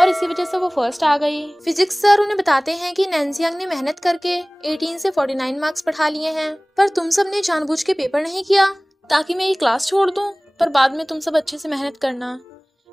और इसी वजह से वो फ़र्स्ट आ गई। फिजिक्स सर उन्हें बताते हैं कि नैन्सियांग ने मेहनत करके 18 से 49 मार्क्स पढ़ा लिए हैं, पर तुम सबने जानबूझ के पेपर नहीं किया, ताकि मैं ये क्लास छोड़ दूँ, पर बाद में तुम सब अच्छे से मेहनत करना।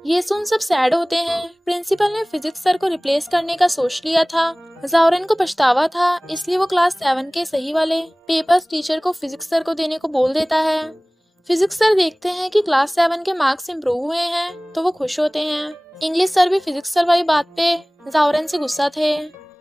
ये सुन सब सैड होते हैं। प्रिंसिपल ने फिजिक्स सर को रिप्लेस करने का सोच लिया था। जावरन को पछतावा था, इसलिए वो क्लास सेवन के सही वाले पेपर्स टीचर को फिजिक्स सर को देने को बोल देता है। फिजिक्स सर देखते हैं कि क्लास सेवन के मार्क्स इम्प्रूव हुए हैं तो वो खुश होते हैं। इंग्लिश सर भी फिजिक्स सर वाली बात पे जावरन से गुस्सा थे।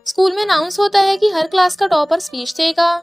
स्कूल में अनाउंस होता है कि हर क्लास का टॉपर स्पीच देगा,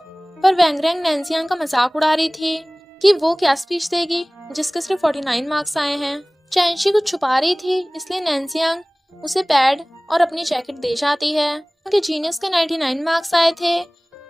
पर वेंगरेंग नैन्सियांग का मज़ाक उड़ा रही थी कि वो क्या स्पीच देगी, जिसके सिर्फ़ 49 मार्क्स आए हैं। चैंशी कुछ छुपा रही थी, इसलिए नैन्सियांग उसे पैड और अपनी जैकेट दे जाती है। उनके जीनियस के 99 मार्क्स आए थे,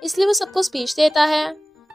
इसलिए वो सबको स्पीच देता है।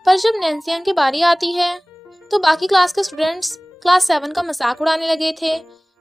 पर जब नैन्सियांग की बारी आती है तो बाकी क्लास के स्टूडेंट्स क्लास सेवन का मज़ाक उड़ाने लगे थे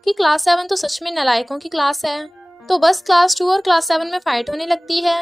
कि क्लास सेवन तो सच में नलायकों की क्लास है। तो बस क्लास टू और क्लास सेवन में फाइट होने लगती है।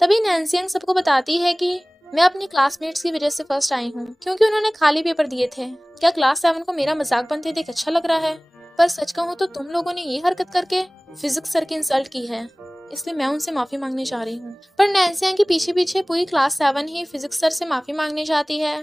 तभी नैन्सियन सबको बताती है कि मैं अपनी क्लासमेट्स की वजह से फ़र्स्ट आई हूँ, क्योंकि उन्होंने खाली पेपर दिए थे। क्या क्लास सेवन को मेरा मज़ाक बनते देख अच्छा लग रहा है? पर सच कहूँ तो तुम लोगों ने ये हरकत करके फिजिक्स सर की इंसल्ट की है। इसलिए मैं उनसे माफ़ी मांगने जा रही हूँ। पर नैन्सिया के पीछे पीछे पूरी क्लास सेवन ही फिजिक्स सर से माफ़ी मांगने जाती है।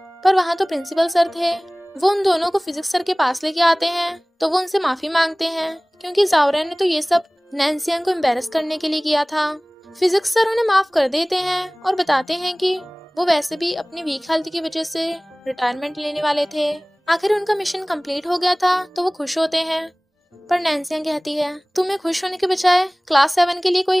पर वहाँ तो प्रिंसिपल सर थे। वो उन दोनों को फिजिक्स सर के पास लेके आते हैं तो वो उनसे माफ़ी मांगते हैं, क्योंकि जावरन ने तो ये सब नैन्सियन को एम्बेरस करने के लिए किया था। फिजिक्स सर उन्हें माफ़ कर देते हैं और बताते हैं कि वो वैसे भी अपनी वीक हेल्थ की वजह से रिटायरमेंट लेने वाले थे। आखिर उनका मिशन कंप्लीट हो गया था तो वो खुश होते हैं। पर नैन्सिया कहती है, तुम्हें खुश होने के बजाय क्लास सेवन के लिए कोई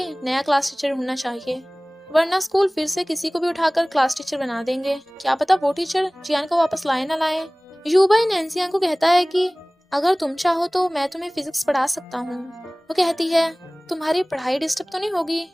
नया क्लास टीचर होना चाहिए। वरना स्कूल फिर से किसी को भी उठाकर क्लास टीचर बना देंगे। क्या पता वो टीचर जियान को वापस लाए ना लाए। यूबाई नैन्सिया को कहता है कि, अगर तुम चाहो तो मैं तुम्हें फिजिक्स पढ़ा सकता हूँ। वो कहती है, तुम्हारी पढ़ाई डिस्टर्ब तो नहीं होगी?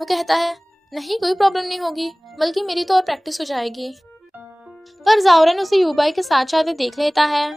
वो कहता है, नहीं, कोई प्रॉब्लम नहीं होगी, बल्कि मेरी तो और प्रैक्टिस हो जाएगी। पर जावरन उसे यूबाई के साथ जाते देख लेता है।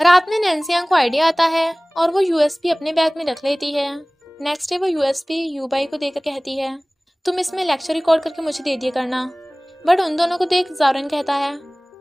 रात में नैन्सिया को आइडिया आता है और वो यूएसपी अपने बैग में रख लेती है। नेक्स्ट डे वो यूएसपी यूबाई को देकर कहती है तुम इसमें लेक्चर रिकॉर्ड करके मुझे दे दिया करना। बट उन दोनों को देख जावरन कहता है,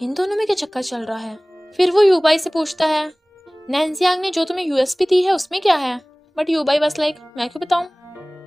इन दोनों में क्या चक्कर चल रहा है? फिर वो यूबाई से पूछता है नैन्सियांग ने जो तुम्हें यूएसपी दी है उसमें क्या है? बट यूबाई बस लाइक मैं क्यों बताऊँ?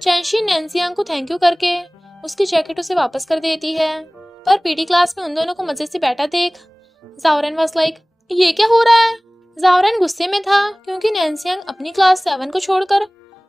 चैंशी नैन्सियांग को थैंक यू करके उसकी जैकेट उसे वापस कर देती है। पर पीटी क्लास में उन दोनों को मज़े से बैठा देख जावरन बस लाइक ये क्या हो रहा है? जावरन गुस्से में था, क्योंकि नैन्सियांग अपनी क्लास सेवन को छोड़कर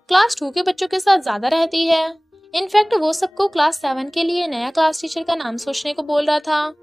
क्लास टू के बच्चों के साथ ज़्यादा रहती है। इनफैक्ट वो सबको क्लास सेवन के लिए नया क्लास टीचर का नाम सोचने को बोल रहा था,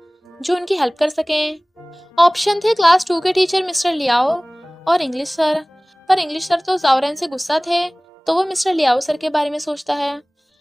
जो उनकी हेल्प कर सके। ऑप्शन थे क्लास टू के टीचर मिस्टर लियाओ और इंग्लिश सर। पर इंग्लिश सर तो जावरन से गुस्सा थे तो वो मिस्टर लियाओ सर के बारे में सोचता है।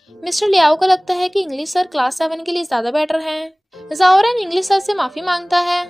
मिस्टर लियाओ को लगता है कि इंग्लिश सर क्लास सेवन के लिए ज़्यादा बेटर हैं। जावरन इंग्लिश सर से माफ़ी माँगता है।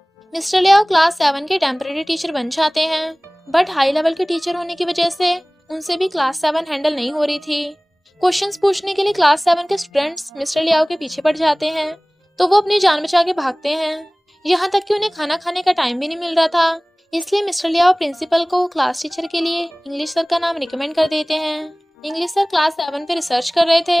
मिस्टर लियाओ क्लास सेवन के टेम्परेरी टीचर बन जाते हैं, बट हाई लेवल के टीचर होने की वजह से उनसे भी क्लास सेवन हैंडल नहीं हो रही थी। क्वेश्चंस पूछने के लिए क्लास सेवन के स्टूडेंट्स मिस्टर लियाओ के पीछे पड़ जाते हैं तो वो अपनी जान बचा के भागते हैं। यहाँ तक कि उन्हें खाना खाने का टाइम भी नहीं मिल रहा था। इसलिए मिस्टर लियाओ प्रिंसिपल को क्लास टीचर के लिए इंग्लिश सर का नाम रिकमेंड कर देते हैं। इंग्लिश सर क्लास सेवन पे रिसर्च कर रहे थे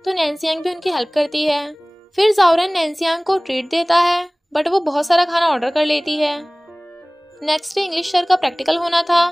तो नैन्सियांग भी उनकी हेल्प करती है। फिर जावरन नैन्सियांग को ट्रीट देता है बट वो बहुत सारा खाना ऑर्डर कर लेती है। नेक्स्ट डे इंग्लिश सर का प्रैक्टिकल होना था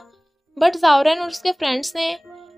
बट जावरन और उसके फ्रेंड्स ने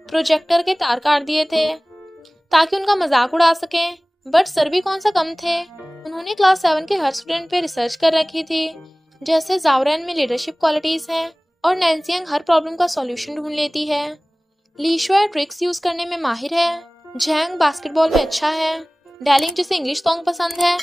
प्रोजेक्टर के तार काट दिए थे, ताकि उनका मज़ाक उड़ा सकें। बट सर भी कौन सा कम थे? उन्होंने क्लास सेवन के हर स्टूडेंट पे रिसर्च कर रखी थी, जैसे जावरन में लीडरशिप क्वालिटीज हैं और नैन्सियांग हर प्रॉब्लम का सॉल्यूशन ढूंढ लेती है। लीशुआ ट्रिक्स यूज़ करने में माहिर है जैंग बास्केटबॉल में अच्छा है डैलिंग जिसे इंग्लिश सॉन्ग पसंद है,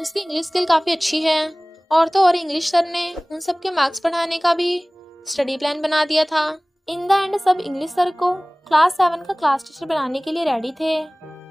उसकी इंग्लिश स्किल काफ़ी अच्छी है। और तो और इंग्लिश सर ने उन सब के मार्क्स बढ़ाने का भी स्टडी प्लान बना दिया था। इन द एंड सब इंग्लिश सर को क्लास सेवन का क्लास टीचर बनाने के लिए रेडी थे।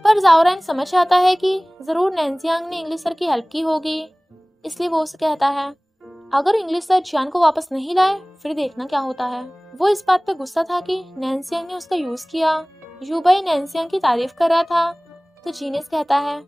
पर जावरैन समझ आता है कि ज़रूर नैन्सियांग ने इंग्लिश सर की हेल्प की होगी। इसलिए वो उसे कहता है, अगर इंग्लिश सर जियान को वापस नहीं लाए, फिर देखना क्या होता है। वो इस बात पे गुस्सा था कि नैन्सियांग ने उसका यूज़ किया। यूबाई नैन्सियांग की तारीफ़ कर रहा था। तो जीनेस कहता है,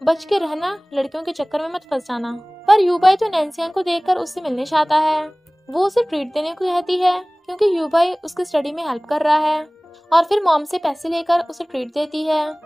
बच के रहना, लड़कियों के चक्कर में मत फंस जाना। पर यूबाई तो नैन्सियांग को देखकर उससे मिलने चाहता है। वो उसे ट्रीट देने को कहती है, क्योंकि यूबाई उसकी स्टडी में हेल्प कर रहा है। और फिर मॉम से पैसे लेकर उसे ट्रीट देती है।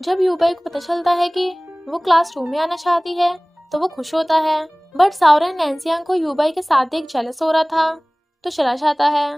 जब यूबाई को पता चलता है कि वो क्लास रूम में आना चाहती है तो वो खुश होता है। बट सावरन नैन्सियांग को यूबाई के साथ देख जेलस हो रहा था तो चला जाता है।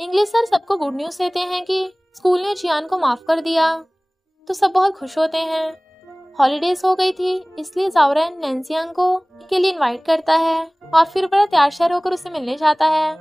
इंग्लिश सर सबको गुड न्यूज़ देते हैं कि स्कूल ने जियान को माफ़ कर दिया। तो सब बहुत खुश होते हैं। हॉलीडेज हो गई थी, इसलिए जावरन नैन्सियांग को के लिए इनवाइट करता है और फिर बड़ा तैयार शहर होकर उसे मिलने जाता है।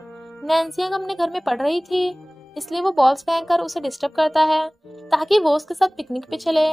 नैन्सियांग अपने घर में पढ़ रही थी इसलिए वो बॉल्स फेंक कर उसे डिस्टर्ब करता है, ताकि वो उसके साथ पिकनिक पे चले।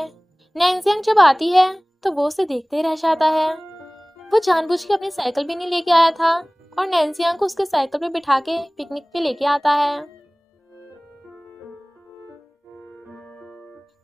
नैन्सियांग जब आती है तो वो उसे देखते रह जाता है। वो जानबूझ के अपनी साइकिल भी नहीं लेके आया था, और नैन्सियांग को उसके साइकिल पे बिठा के पिकनिक पे लेके आता है।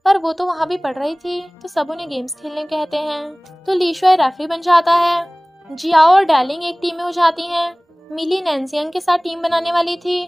पर वो तो वहाँ भी पढ़ रही थी तो सब उन्हें गेम्स खेलने कहते हैं। तो लीशुआ रेफरी बन जाता है। जियाओ और डैलिंग एक टीम में हो जाती हैं। मिली नैन्सियांग के साथ टीम बनाने वाली थी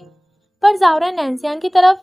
पर जावरा नैन्सियांग की तरफ़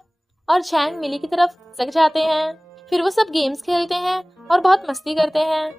और चैंग मिली की तरफ़ सक जाते हैं। फिर वो सब गेम्स खेलते हैं और बहुत मस्ती करते हैं।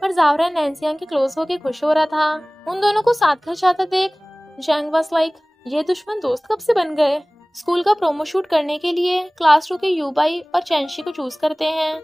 पर जावरा नैन्सियांग के क्लोज होके खुश हो रहा था। उन दोनों को साथ घर जाता देख जैंग वाज लाइक ये दुश्मन दोस्त कब से बन गए? स्कूल का प्रोमो शूट करने के लिए क्लास टू के यूबाई और चैंशी को चूज़ करते हैं।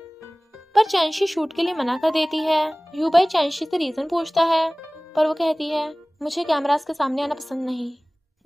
पर चैंशी शूट के लिए मना कर देती है। यूबाई चैंशी से रीजन पूछता है पर वो कहती है, मुझे कैमरास के सामने आना पसंद नहीं।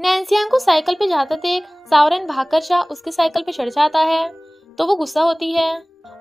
नैन्सियांग को साइकिल पे जाता देख जावरन भागकर जा उसके साइकिल पे चढ़ जाता है तो वो गुस्सा होती है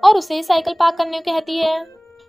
और उसे ही साइकिल पार्क करने को कहती है।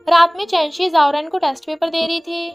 रात में चैंशी जावरन को टेस्ट पेपर दे रही थी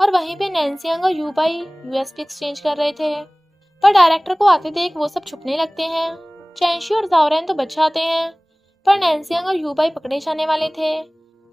और वहीं पे नैन्सियांग और यूबाई यूएसपी एक्सचेंज कर रहे थे। पर डायरेक्टर को आते देख वो सब छुपने लगते हैं। चैंशी और जावरन तो बच जाते हैं, पर नैन्सियांग और यूबाई पकड़े जाने वाले थे।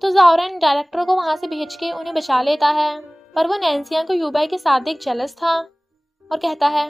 तो जावरन डायरेक्टर को वहाँ से भेज के उन्हें बचा लेता है। पर वो नैन्सियांग को यूबाई के साथ देख जेलस था और कहता है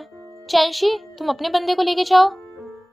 चैंशी तुम अपने बंदे को लेके जाओ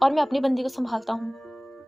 और मैं अपनी बंदी को संभालता हूँ।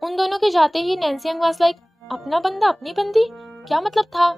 उन दोनों के जाते ही नैन्सियांग वाज लाइक अपना बंदा, अपनी बंदी? क्या मतलब था?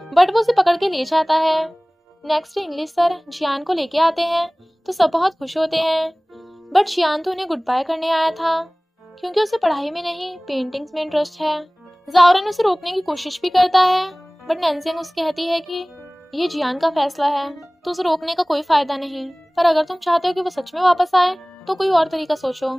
बट वो उसे पकड़ के ले जाता है। नेक्स्ट इंग्लिश सर जियान को लेके आते हैं तो सब बहुत खुश होते हैं। बट जियान तो उन्हें गुड बाय करने आया था, क्योंकि उसे पढ़ाई में नहीं पेंटिंग्स में इंटरेस्ट है। जावरन उसे रोकने की कोशिश भी करता है बट नैन्सिंग उसे कहती है कि ये जियान का फैसला है तो उसे रोकने का कोई फ़ायदा नहीं। पर अगर तुम चाहते हो कि वो सच में वापस आए तो कोई और तरीका सोचो।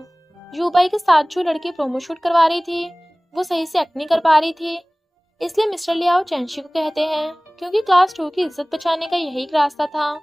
यूबाई के साथ जो लड़की प्रोमो शूट करवा रही थी, वो सही से एक्ट नहीं कर पा रही थी। इसलिए मिस्टर लियाओ चैंशी को कहते हैं, क्योंकि क्लास टू की इज़्ज़त बचाने का यही रास्ता था।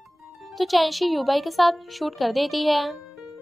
तो चैंशी यूबाई के साथ शूट कर देती है।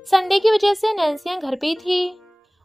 संडे की वजह से नैन्सियाँ घर पे थी,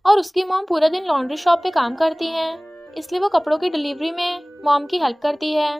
और उसकी मॉम पूरा दिन लॉन्ड्री शॉप पे काम करती हैं। इसलिए वो कपड़ों की डिलीवरी में मॉम की हेल्प करती है।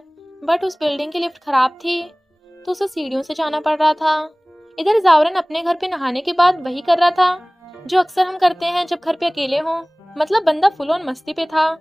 बट उस बिल्डिंग की लिफ्ट खराब थी तो उसे सीढ़ियों से जाना पड़ रहा था। इधर जावरन अपने घर पे नहाने के बाद वही कर रहा था, जो अक्सर हम करते हैं जब घर पे अकेले हों मतलब बंदा फुल ऑन मस्ती पे था।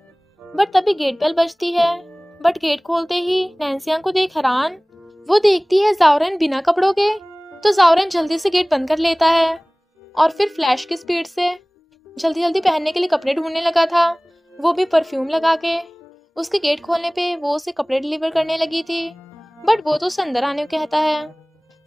बट तभी गेट बेल बजती है, बट गेट खोलते ही नैन्सियांग को देख हैरान। वो देखती है जावरन बिना कपड़ों के तो जावरन जल्दी से गेट बंद कर लेता है, और फिर फ्लैश की स्पीड से जल्दी जल्दी पहनने के लिए कपड़े ढूँढने लगा था। वो भी परफ्यूम लगा के। उसके गेट खोलने पे वो उसे कपड़े डिलीवर करने लगी थी। बट वो तो उसे अंदर आने को कहता है।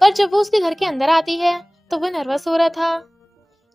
पर जब वो उसके घर के अंदर आती है तो वो नर्वस हो रहा था।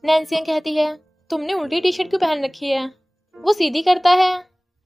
नैन्सिया कहती है, तुमने उल्टी टी शर्ट क्यों पहन रखी है? वो सीधी करता है।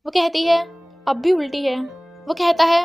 वो कहती है, अब भी उल्टी है। वो कहता है,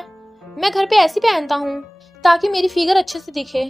मैं घर पे ऐसी पहनता हूँ, ताकि मेरी फिगर अच्छे से दिखे।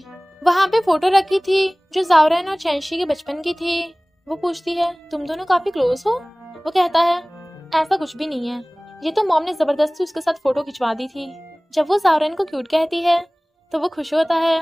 वहाँ पे फ़ोटो रखी थी, जो जावरन और चैंशी के बचपन की थी। वो पूछती है, तुम दोनों काफ़ी क्लोज हो? वो कहता है, ऐसा कुछ भी नहीं है। ये तो मॉम ने ज़बरदस्ती उसके साथ फ़ोटो खिंचवा दी थी। जब वो जावरन को क्यूट कहती है तो वो खुश होता है।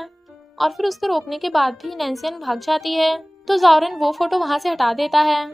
और फिर उसको रोकने के बाद भी नैन्सियन भाग जाती है तो जावरन वो फ़ोटो वहाँ से हटा देता है,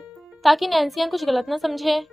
ताकि नैन्सियन कुछ गलत ना समझे।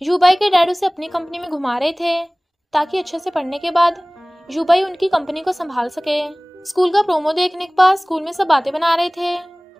यूबाई के डैड उसे अपनी कंपनी में घुमा रहे थे, ताकि अच्छे से पढ़ने के बाद यूबाई उनकी कंपनी को संभाल सके। स्कूल का प्रोमो देखने के बाद स्कूल में सब बातें बना रहे थे,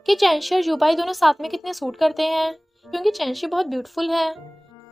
कि चैंशी और यूबाई दोनों साथ में कितने सूट करते हैं, क्योंकि चैंशी बहुत ब्यूटीफुल है।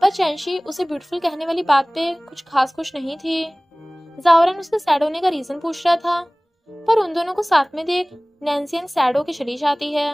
पर चैंशी उसे ब्यूटीफुल कहने वाली बात पे कुछ खास खुश नहीं थी। जावरन उसके सैड होने का रीजन पूछ रहा था। पर उन दोनों को साथ में देख नैन्सियन सैड होकर चली जाती है।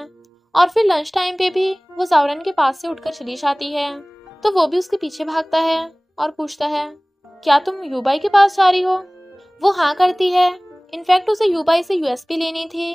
और फिर लंच टाइम पे भी वो जावरन के पास से उठकर चली जाती है। तो वो भी उसके पीछे भागता है और पूछता है, क्या तुम यूबाई के पास जा रही हो? वो हाँ करती है। इनफैक्ट उसे यूबाई से यूएसपी लेनी थी।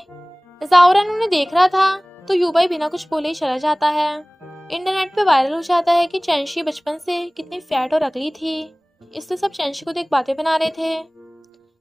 जावरन उन्हें देख रहा था तो यूबाई बिना कुछ बोले ही चला जाता है। इंटरनेट पे वायरल हो जाता है कि चैंशी बचपन से कितनी फैट और अगली थी। इससे सब चैंशी को देख बातें बना रहे थे।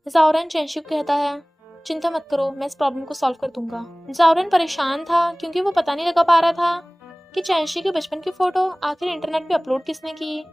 जावरन चैंशी को कहता है, चिंता मत करो, मैं इस प्रॉब्लम को सॉल्व कर दूँगा। जावरन परेशान था, क्योंकि वो पता नहीं लगा पा रहा था कि चैंशी के बचपन की फ़ोटो आखिर इंटरनेट पे अपलोड किसने की।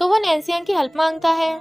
तो वो नैन्सियान की हेल्प माँगता है,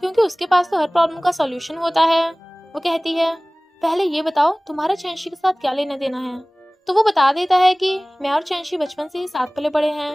क्योंकि उसके पास तो हर प्रॉब्लम का सॉल्यूशन होता है। वो कहती है, पहले ये बताओ, तुम्हारा चैंशी के साथ क्या लेना देना है? तो वो बता देता है कि मैं और चैंशी बचपन से ही साथ पले बड़े हैं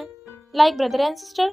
लाइक ब्रदर एंड सिस्टर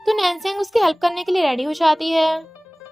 तो नैन्सियांग उसकी हेल्प करने के लिए रेडी हो जाती है।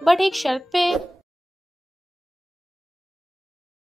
बट एक शर्त पे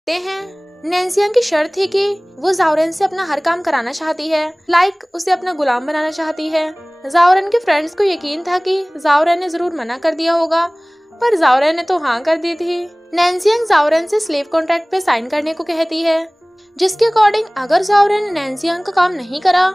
ते हैं। नैन्सियांग की शर्त थी कि वो जावरन से अपना हर काम कराना चाहती है। लाइक उसे अपना गुलाम बनाना चाहती है। जावरन के फ्रेंड्स को यकीन था कि जावरन ने ज़रूर मना कर दिया होगा। पर जावरन ने तो हाँ कर दी थी। नैन्सियांग जावरन से स्लेव कॉन्ट्रैक्ट पे साइन करने को कहती है। जिसके अकॉर्डिंग अगर जावरन ने नैन्सियांग का काम नहीं करा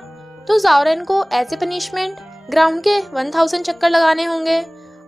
तो जावरन को एज ए पनिशमेंट ग्राउंड के 1000 चक्कर लगाने होंगे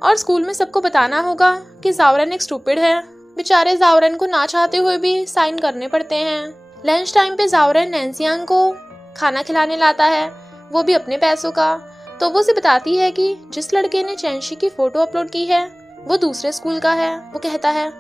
और स्कूल में सबको बताना होगा कि जावरन एक स्टूपिड है। बेचारे जावरन को ना चाहते हुए भी साइन करने पड़ते हैं। लंच टाइम पे जावरन नैन्सियांग को खाना खिलाने लाता है, वो भी अपने पैसों का। तो वो उसे बताती है कि जिस लड़के ने चैंशी की फ़ोटो अपलोड की है, वो दूसरे स्कूल का है, वो कहता है,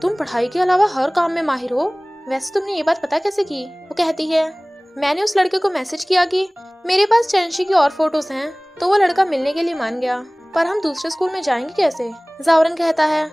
तुम पढ़ाई के अलावा हर काम में माहिर हो वैसे तुमने ये बात पता कैसे की? वो कहती है, मैंने उस लड़के को मैसेज किया कि मेरे पास चैंशी की और फ़ोटोज़ हैं तो वो लड़का मिलने के लिए मान गया, पर हम दूसरे स्कूल में जाएँगे कैसे? जावरन कहता है,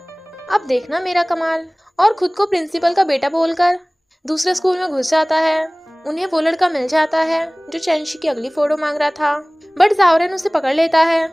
अब देखना मेरा कमाल। और खुद को प्रिंसिपल का बेटा बोलकर दूसरे स्कूल में घुस जाता है। उन्हें वो लड़का मिल जाता है जो चैंशी की अगली फ़ोटो मांग रहा था। बट जावरन उसे पकड़ लेता है।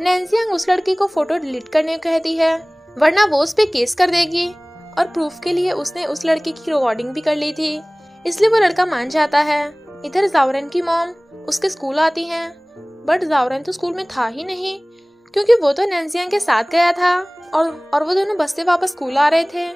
नैन्सियांग उस लड़की को फ़ोटो डिलीट करने कहती है, वरना वो उस पर केस कर देगी। और प्रूफ के लिए उसने उस लड़के की रिकॉर्डिंग भी कर ली थी। इसलिए वो लड़का मान जाता है। इधर जावरन की मॉम उसके स्कूल आती हैं। बट जावरन तो स्कूल में था ही नहीं, क्योंकि वो तो नैन्सियांग के साथ गया था और और वो दोनों बस से वापस स्कूल आ रहे थे।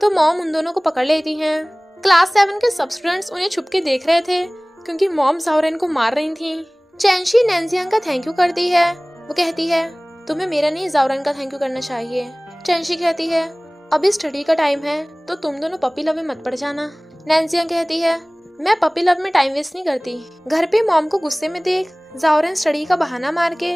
तो मॉम उन दोनों को पकड़ लेती हैं। क्लास सेवन के सब स्टूडेंट्स उन्हें छुप के देख रहे थे, क्योंकि मॉम जावरन को मार रही थी। चैंशी नैन्सियांग का थैंक यू करती है। वो कहती है, तुम्हें मेरा नहीं जावरन का थैंक यू करना चाहिए। चैंशी कहती है अभी स्टडी का टाइम है तो तुम दोनों पपी लव में मत पड़ जाना। नैन्सिया कहती है, मैं पपी लव में टाइम वेस्ट नहीं करती। घर पे मॉम को गुस्से में देख जावरन स्टडी का बहाना मार के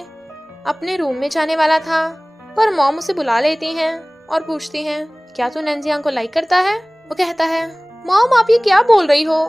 अपने रूम में जाने वाला था, पर मॉम उसे बुला लेती हैं और पूछती हैं, क्या तू नैन्सिया को लाइक करता है? वो कहता है मॉम आप ये क्या बोल रही हो?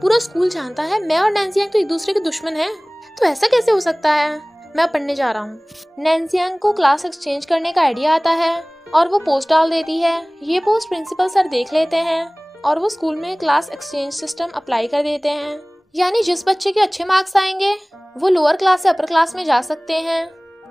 पूरा स्कूल जानता है, मैं और नैन्सिया तो एक दूसरे के दुश्मन हैं। तो ऐसा कैसे हो सकता है? मैं पढ़ने जा रहा हूँ। नैन्सियांग को क्लास एक्सचेंज करने का आइडिया आता है और वो पोस्ट डाल देती है। ये पोस्ट प्रिंसिपल सर देख लेते हैं और वो स्कूल में क्लास एक्सचेंज सिस्टम अप्लाई कर देते हैं। यानी जिस बच्चे के अच्छे मार्क्स आएँगे, वो लोअर क्लास से अपर क्लास में जा सकते हैं।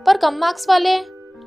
पर कम मार्क्स वाले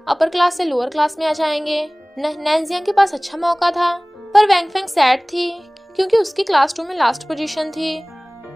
अपर क्लास से लोअर क्लास में आ जाएँगे। नैन्जियांग के पास अच्छा मौका था, पर वैंग फेंग सैड थी, क्योंकि उसकी क्लास टू में लास्ट पोजीशन थी।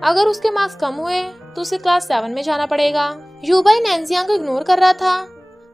अगर उसके मार्क्स कम हुए तो उसे क्लास सेवन में जाना पड़ेगा। यूबाई नैन्जियांग को इग्नोर कर रहा था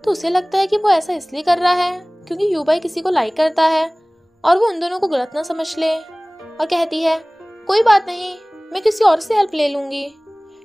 तो उसे लगता है कि वो ऐसा इसलिए कर रहा है क्योंकि यूबाई किसी को लाइक करता है और वो उन दोनों को गलत ना समझ ले। और कहती है, कोई बात नहीं, मैं किसी और से हेल्प ले लूँगी।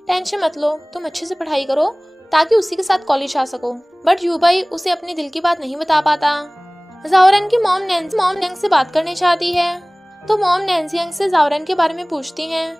टेंशन मत लो, तुम अच्छे से पढ़ाई करो ताकि उसी के साथ कॉलेज आ सको। बट यूबाई उसे अपने दिल की बात नहीं बता पाता। जावरन की मॉम नैन्सी मॉम नैंग से बात करनी चाहती है। तो मॉम नैन्सी से जावरन के बारे में पूछती हैं।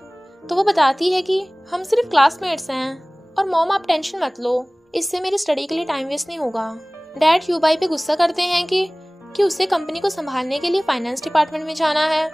तो वो बताती है कि हम सिर्फ़ क्लासमेट्स हैं और मॉम आप टेंशन मत लो, इससे मेरी स्टडी के लिए टाइम वेस्ट नहीं होगा। डैड यूबाई पे गुस्सा करते हैं कि कि उसे कंपनी को संभालने के लिए फाइनेंस डिपार्टमेंट में जाना है।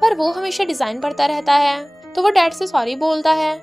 पर वो हमेशा डिज़ाइन पढ़ता रहता है तो वो डैड से सॉरी बोलता है।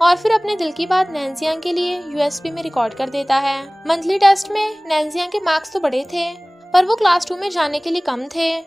और फिर अपने दिल की बात नैन्सियांग के लिए यूएसपी में रिकॉर्ड कर देता है। मंथली टेस्ट में नैन्सियांग के मार्क्स तो बड़े थे, पर वो क्लास टू में जाने के लिए कम थे।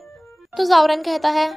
तो जावरन कहता है,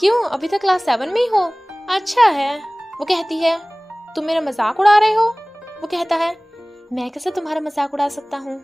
क्यों? अभी तक क्लास सेवन में ही हो? अच्छा है। वो कहती है, तुम मेरा मज़ाक उड़ा रहे हो? वो कहता है, मैं कैसे तुम्हारा मज़ाक उड़ा सकता हूँ?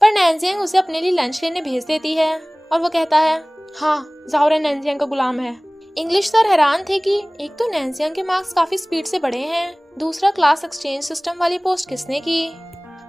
पर नैन्जियांग उसे अपने लिए लंच लेने भेज देती है और वो कहता है हाँ जावरन नैन्जियांग का गुलाम है। इंग्लिश सर हैरान थे कि एक तो नैन्जियांग के मार्क्स काफ़ी स्पीड से बढ़े हैं, दूसरा क्लास एक्सचेंज सिस्टम वाली पोस्ट किसने की?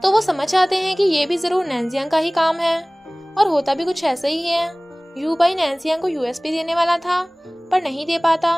तो वो समझ आते हैं कि ये भी ज़रूर नैन्जियांग का ही काम है, और होता भी कुछ ऐसा ही है। यू बाई नैन्सियांग को यूएसपी देने वाला था, पर नहीं दे पाता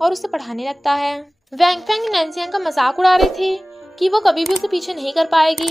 और उसे पढ़ाने लगता है। वैंग फैंग नैन्सियांग का मज़ाक उड़ा रही थी कि वो कभी भी उसे पीछे नहीं कर पाएगी,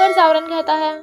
पर जावरन कहता है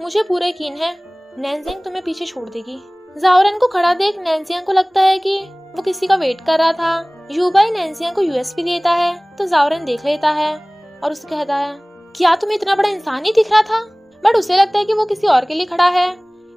मुझे पूरा यकीन है नैन्सियांग तुम्हें पीछे छोड़ देगी। जावरन को खड़ा देख नैन्सियांग को लगता है कि वो किसी का वेट कर रहा था। यूबाई नैन्सियांग को यूएसपी देता है तो जावरन देख लेता है और उसे कहता है, क्या तुम्हें इतना बड़ा इंसान ही दिख रहा था? बट उसे लगता है कि वो किसी और के लिए खड़ा है।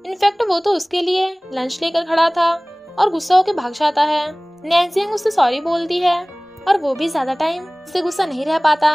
इनफैक्ट वो तो उसके लिए लंच लेकर खड़ा था और गुस्सा होकर भाग जाता है। नैन्सियांग उससे सॉरी बोलती है और वो भी ज़्यादा टाइम उससे गुस्सा नहीं रह पाता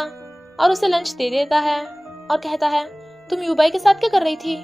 और उसे लंच दे देता है और कहता है तुम यूबाई के साथ क्या कर रही थी?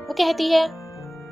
वो कहती है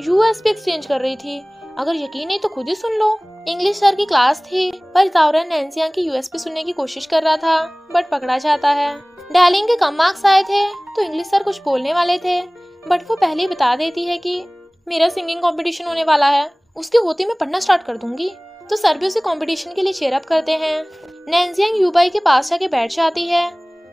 यूएस पे एक्सचेंज कर रही थी। अगर यकीन नहीं तो खुद ही सुन लो। इंग्लिश सर की क्लास थी। पर तावरन नैन्सिया की यूएसपी सुनने की कोशिश कर रहा था बट पकड़ा जाता है। डैलिंग के कम मार्क्स आए थे तो इंग्लिश सर कुछ बोलने वाले थे। बट वो पहले ही बता देती है कि मेरा सिंगिंग कंपटीशन होने वाला है। उसके होते मैं पढ़ना स्टार्ट कर दूँगी। तो सर भी उसे कंपटीशन के लिए चेयरअप करते हैं। नैन्जियांग यूबाई के पास जाके बैठ जाती है।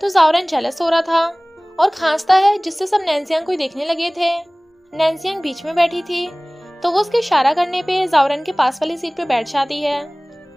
तो जावरन जेलस हो रहा था। और खांसता है, जिससे सब नैन्जियांग को देखने लगे थे। नैन्जियांग बीच में बैठी थी तो वो उसके इशारा करने पे जावरन के पास वाली सीट पे बैठ जाती है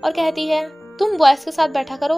और कहती है, तुम बॉयस के साथ बैठा करो,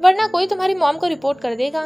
वरना कोई तुम्हारी मॉम को रिपोर्ट कर देगा।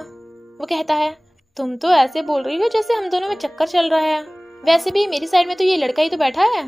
वो कहता है, तुम तो ऐसे बोल रही हो जैसे हम दोनों में चक्कर चल रहा है। वैसे भी मेरी साइड में तो ये लड़का ही तो बैठा है?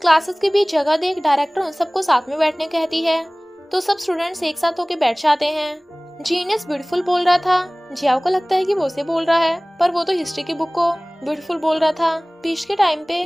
क्लासेस के बीच जगह देख डायरेक्टर उन सबको साथ में बैठने कहती है तो सब स्टूडेंट्स एक साथ होके बैठ जाते हैं। जीनियस ब्यूटीफुल बोल रहा था। जियाओ को लगता है कि वो उसे बोल रहा है, पर वो तो हिस्ट्री की बुक को ब्यूटीफुल बोल रहा था। बीच के टाइम पे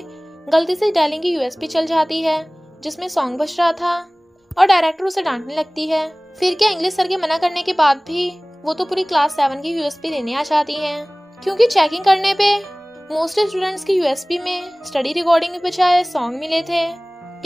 गलती से डार्लिंग की यूएसपी चल जाती है, जिसमें सॉन्ग बज रहा था, और डायरेक्टर उसे डांटने लगती है। फिर क्या इंग्लिश सर के मना करने के बाद भी वो तो पूरी क्लास सेवन की यूएसपी लेने आ जाती हैं? क्योंकि चेकिंग करने पे मोस्ट स्टूडेंट्स की यूएसपी में स्टडी रिकॉर्डिंग बजाय सॉन्ग मिले थे,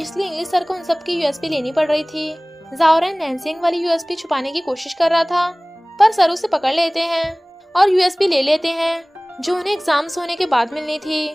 इसलिए इंग्लिश सर को उन सब की यूएसपी लेनी पड़ रही थी। जावरन नैन्सिंग वाली यूएसपी छुपाने की कोशिश कर रहा था, पर सर उसे पकड़ लेते हैं और यूएसपी ले लेते हैं, जो उन्हें एग्ज़ाम्स होने के बाद मिलनी थी।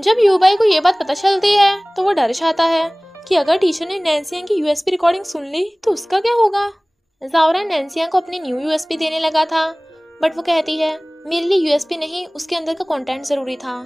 जब यूबाई को ये बात पता चलती है तो वो डर जाता है कि अगर टीचर ने नैन्सिया की यूएसपी रिकॉर्डिंग सुन ली तो उसका क्या होगा? जावरा नैन्सिया को अपनी न्यू यूएसपी देने लगा था बट वो कहती है, मेरे लिए यूएसपी नहीं, उसके अंदर का कंटेंट ज़रूरी था।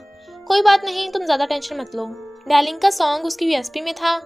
कोई बात नहीं, तुम ज़्यादा टेंशन मत लो। डैलिंग का सॉन्ग उसकी यूएसपी में था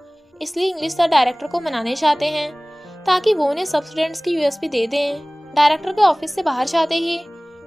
इसलिए इंग्लिश सर डायरेक्टर को मनाने चाहते हैं, ताकि वो उन्हें सब स्टूडेंट्स की यूएसपी दे दें। डायरेक्टर के ऑफ़िस से बाहर जाते ही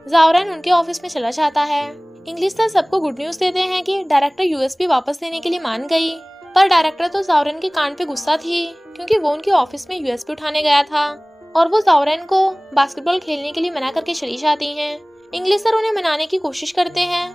जावरन उनके ऑफ़िस में चला जाता है। इंग्लिश सर सबको गुड न्यूज़ देते हैं कि डायरेक्टर यूएसपी वापस देने के लिए मान गई। पर डायरेक्टर तो जावरन के कान पे गुस्सा थी, क्योंकि वो उनके ऑफ़िस में यूएसपी उठाने गया था। और वो जावरन को बास्केटबॉल खेलने के लिए मना करके चली जाती हैं। इंग्लिश सर उन्हें मनाने की कोशिश करते हैं,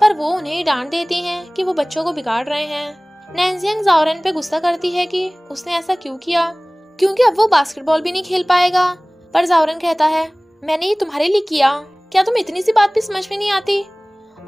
पर वो उन्हें डांट देती हैं कि वो बच्चों को बिगाड़ रहे हैं। नैन्जियांग जावरन पे गुस्सा करती है कि उसने ऐसा क्यों किया? क्योंकि अब वो बास्केटबॉल भी नहीं खेल पाएगा। पर जावरन कहता है, मैंने ये तुम्हारे लिए किया। क्या तुम इतनी सी बात भी समझ में नहीं आती?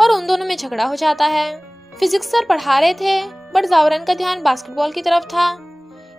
और उन दोनों में झगड़ा हो जाता है। फिजिक्स सर पढ़ा रहे थे बट जावरन का ध्यान बास्केटबॉल की तरफ़ था।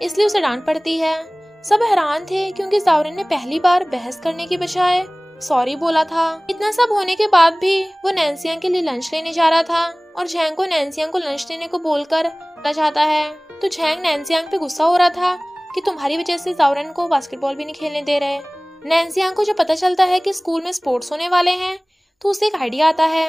इसलिए उसे डांट पड़ती है। सब हैरान थे क्योंकि जावरन ने पहली बार बहस करने की बजाय सॉरी बोला था। इतना सब होने के बाद भी वो नैन्सिया के लिए लंच लेने जा रहा था और झैंग को नैन्सिया को लंच देने को बोलकर जाता है। तो झैंग नैन्सियांग पे गुस्सा हो रहा था कि तुम्हारी वजह से जावरन को बास्केटबॉल भी नहीं खेलने दे रहे। नैन्सियांग को जब पता चलता है कि स्कूल में स्पोर्ट्स होने वाले हैं तो उसे एक आइडिया आता है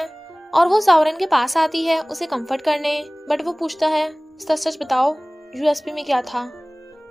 और वो जावरन के पास आती है उसे कंफर्ट करने। बट वो पूछता है, सच सच बताओ यूएसपी में क्या था?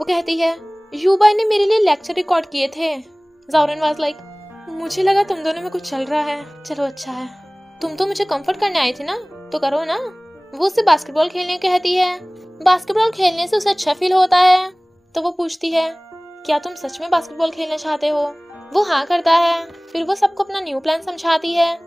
वो कहती है यूबाई ने मेरे लिए लेक्चर रिकॉर्ड किए थे। जावरन वाज लाइक मुझे लगा तुम दोनों में कुछ चल रहा है। चलो अच्छा है। तुम तो मुझे कंफर्ट करने आई थी ना? तो करो ना। वो उसे बास्केटबॉल खेलने कहती है। बास्केटबॉल खेलने से उसे अच्छा फील होता है। तो वो पूछती है, क्या तुम सच में बास्केटबॉल खेलना चाहते हो? वो हाँ करता है। फिर वो सबको अपना न्यू प्लान समझाती है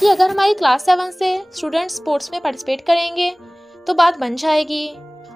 कि अगर हमारी क्लास सेवन से स्टूडेंट स्पोर्ट्स में पार्टिसिपेट करेंगे तो बात बन जाएगी।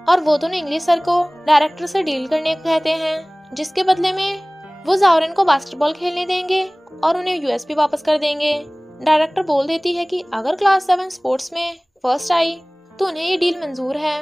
और वो दोनों इंग्लिश सर को डायरेक्टर से डील करने कहते हैं, जिसके बदले में वो जावरन को बास्केटबॉल खेलने देंगे और उन्हें यूएस भी वापस कर देंगे। डायरेक्टर बोल देती है कि अगर क्लास सेवन स्पोर्ट्स में फ़र्स्ट आई तो उन्हें ये डील मंजूर है।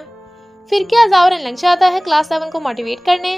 फिर क्या जावरन लग जाता है क्लास सेवन को मोटिवेट करने,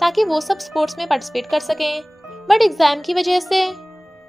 ताकि वो सब स्पोर्ट्स में पार्टिसिपेट कर सकें? बट एग्ज़ाम की वजह से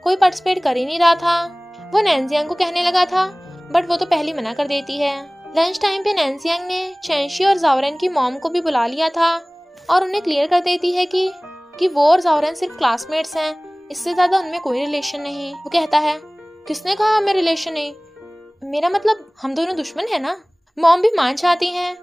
कोई पार्टिसिपेट कर ही नहीं रहा था। वो नैन्जियांग को कहने लगा था बट वो तो पहले मना कर देती है। लंच टाइम पे नैन्सियांग ने चैंशी और जावरन की मॉम को भी बुला लिया था और उन्हें क्लियर कर देती है कि कि वो और जावरन सिर्फ़ क्लासमेट्स हैं। इससे ज़्यादा उनमें कोई रिलेशन नहीं। वो कहता है, किसने कहा हमें रिलेशन नहीं? मेरा मतलब हम दोनों दुश्मन है ना? मॉम भी मान चाहती हैं।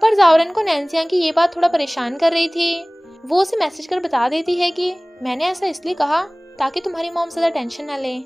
पर जावरन को नैन्सियांग की ये बात थोड़ा परेशान कर रही थी। वो उसे मैसेज कर बता देती है कि, मैंने ऐसा इसलिए कहा ताकि तुम्हारी मॉम ज़्यादा टेंशन ना ले।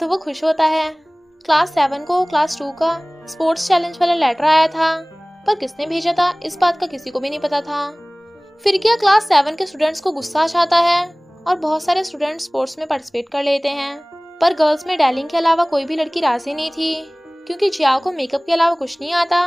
तो वो खुश होता है। क्लास सेवन को क्लास टू का स्पोर्ट्स चैलेंज वाला लेटर आया था, पर किसने भेजा था? इस बात का किसी को भी नहीं पता था। फिर क्या क्लास सेवन के स्टूडेंट्स को गुस्सा आ जाता है? और बहुत सारे स्टूडेंट स्पोर्ट्स में पार्टिसिपेट कर लेते हैं। पर गर्ल्स में डैलिंग के अलावा कोई भी लड़की राज़ी नहीं थी, क्योंकि जियाओ को मेकअप के अलावा कुछ नहीं आता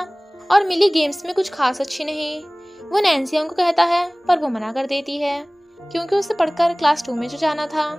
और मिली गेम्स में कुछ खास अच्छी नहीं। वो नैन्सियम को कहता है, पर वो मना कर देती है, क्योंकि उसे पढ़कर क्लास टू में जो जाना था।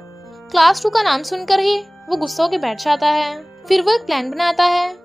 क्लास टू का नाम सुनकर ही वो गुस्सा होकर बैठ जाता है। फिर वो एक प्लान बनाता है।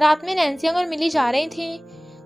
रात में नैन्सियंग और मिली जा रही थी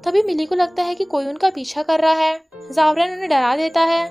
तभी मिली को लगता है कि कोई उनका पीछा कर रहा है। जावरन उन्हें डरा देता है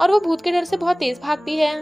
और वो भूत के डर से बहुत तेज भागती है।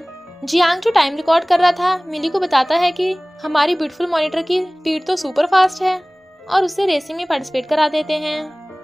जियांग जो टाइम रिकॉर्ड कर रहा था, मिली को बताता है कि हमारी ब्यूटीफुल मॉनिटर की स्पीड तो सुपर फास्ट है और उसे रेसिंग में पार्टिसिपेट करा देते हैं।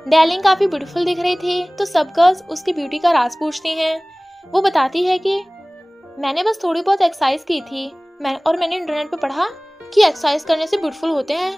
डेलिंग काफ़ी ब्यूटीफुल दिख रही थी तो सब गर्ल्स उसकी ब्यूटी का राज पूछती हैं। वो बताती है कि मैंने बस थोड़ी बहुत एक्सरसाइज की थी, मैं और मैंने इंटरनेट पर पढ़ा कि एक्सरसाइज करने से ब्यूटीफुल होते हैं।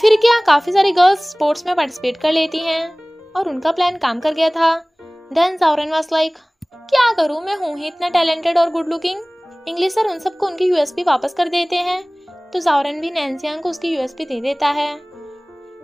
फिर क्या काफ़ी सारी गर्ल्स स्पोर्ट्स में पार्टिसिपेट कर लेती हैं? और उनका प्लान काम कर गया था। देन जावरन वाज लाइक क्या करूँ? मैं हूँ ही इतना टैलेंटेड और गुड लुकिंग इंग्लिश सर उन सबको उनकी यूएसपी वापस कर देते हैं। तो जावरन भी नैन्सियांग को उसकी यूएसपी दे देता है।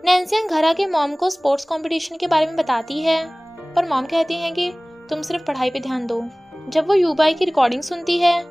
नैन्सियांग घर आके मॉम को स्पोर्ट्स कंपटीशन के बारे में बताती है। पर मॉम कहती हैं कि, तुम सिर्फ़ पढ़ाई पे ध्यान दो। जब वो यूबाई की रिकॉर्डिंग सुनती है,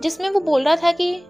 जिसमें वो बोल रहा था कि,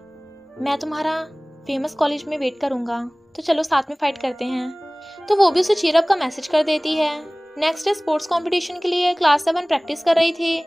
मैं तुम्हारा फ़ेमस कॉलेज में वेट करूँगा। तो चलो साथ में फाइट करते हैं। तो वो भी उसे चीरअप का मैसेज कर देती है। नेक्स्ट डे स्पोर्ट्स कॉम्पिटिशन के लिए क्लास सेवन प्रैक्टिस कर रही थी।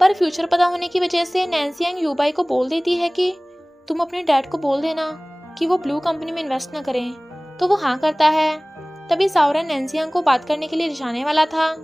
पर फ्यूचर पता होने की वजह से नैन्सी एंग यूबाई को बोल देती है कि तुम अपने डैड को बोल देना कि वो ब्लू कंपनी में इन्वेस्ट न करें। तो वो हाँ करता है। तभी सावरा नैन्सियांग को बात करने के लिए रिझाने वाला था।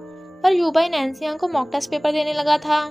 पर यूबाई नैन्सियांग को मॉक टेस्ट पेपर देने लगा था।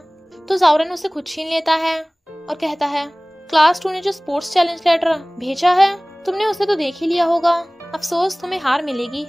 तो सावरन उसे खुद छीन लेता है और कहता है क्लास टू ने जो स्पोर्ट्स चैलेंज लेटर भेजा है तुमने उसे तो देख ही लिया होगा। अफसोस, तुम्हें हार मिलेगी।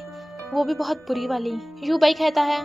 वो भी बहुत बुरी वाली। यू बाई कहता है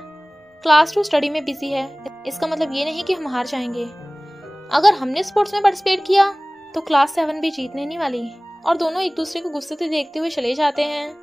क्लास टू स्टडी में बिज़ी है। इसका मतलब ये नहीं कि हम हार जाएँगे। अगर हमने स्पोर्ट्स में पार्टिसिपेट किया तो क्लास सेवन भी जीतने नहीं वाली। और दोनों एक दूसरे को गुस्से से देखते हुए चले जाते हैं।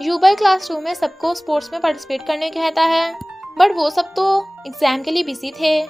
यूबाई क्लास टू में सबको स्पोर्ट्स में पार्टिसिपेट करने कहता है। बट वो सब तो एग्ज़ाम के लिए बिज़ी थे।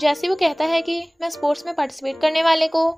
जैसे वो कहता है कि मैं स्पोर्ट्स में पार्टिसिपेट करने वाले को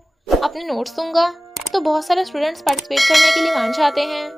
अपने नोट्स दूँगा। तो बहुत सारे स्टूडेंट्स पार्टिसिपेट करने के लिए मान जाते हैं।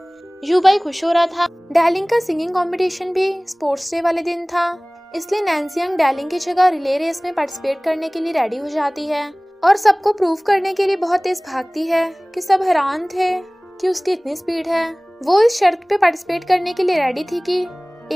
यूबाई खुश हो रहा था। डैलिंग का सिंगिंग कंपटीशन भी स्पोर्ट्स डे वाले दिन था। इसलिए नैन्सियंग डैलिंग की जगह रिले रेस में पार्टिसिपेट करने के लिए रेडी हो जाती है। और सबको प्रूव करने के लिए बहुत तेज भागती है कि सब हैरान थे कि उसकी इतनी स्पीड है। वो इस शर्त पे पार्टिसिपेट करने के लिए रेडी थी कि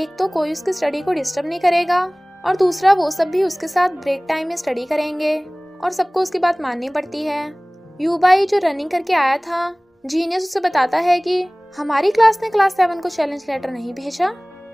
एक तो कोई उसकी स्टडी को डिस्टर्ब नहीं करेगा और दूसरा वो सब भी उसके साथ ब्रेक टाइम में स्टडी करेंगे और सबको उसकी बात माननी पड़ती है। यूबाई जो रनिंग करके आया था जीनियस उसे बताता है कि हमारी क्लास ने क्लास सेवन को चैलेंज लेटर नहीं भेजा,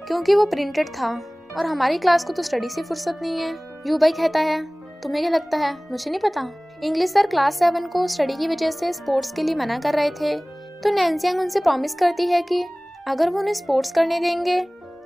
क्योंकि वो प्रिंटेड था और हमारी क्लास को तो स्टडी से फुर्सत नहीं है। यूबाई कहता है, तुम्हें क्या लगता है? मुझे नहीं पता। इंग्लिश सर क्लास सेवन को स्टडी की वजह से स्पोर्ट्स के लिए मना कर रहे थे। तो नैन्सियांग उनसे प्रॉमिस करती है कि अगर वो उन्हें स्पोर्ट्स करने देंगे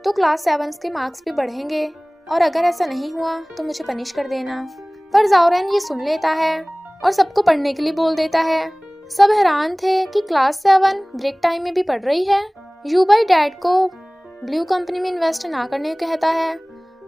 तो क्लास सेवन के मार्क्स भी बढ़ेंगे। और अगर ऐसा नहीं हुआ तो मुझे पनिश कर देना। पर जावरन ये सुन लेता है और सबको पढ़ने के लिए बोल देता है। सब हैरान थे कि क्लास सेवन ब्रेक टाइम में भी पढ़ रही है। यू यूबाई डैड को ब्लू कंपनी में इन्वेस्ट ना करने कहता है,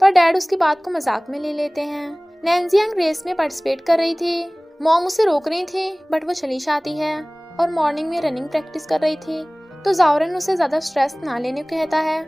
पर डैड उसकी बात को मज़ाक में ले लेते हैं। नैन्जियांग रेस में पार्टिसिपेट कर रही थी। मॉम उसे रोक रही थी, बट वो चली जाती है और मॉर्निंग में रनिंग प्रैक्टिस कर रही थी। तो जावरन उसे ज़्यादा स्ट्रेस ना लेने को कहता है,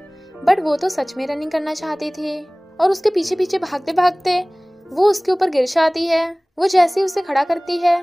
बट वो तो सच में रनिंग करना चाहती थी। और उसके पीछे पीछे भागते भागते वो उसके ऊपर गिर जाती है। वो जैसे ही उसे खड़ा करती है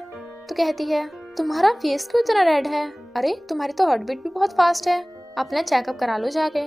तो कहती है, तुम्हारा फेस क्यों इतना रेड है? अरे, तुम्हारी तो हार्ट बीट भी बहुत फास्ट है। अपना चेकअप करा लो जाके।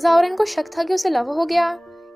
जावरन को शक था कि उसे लव हो गया।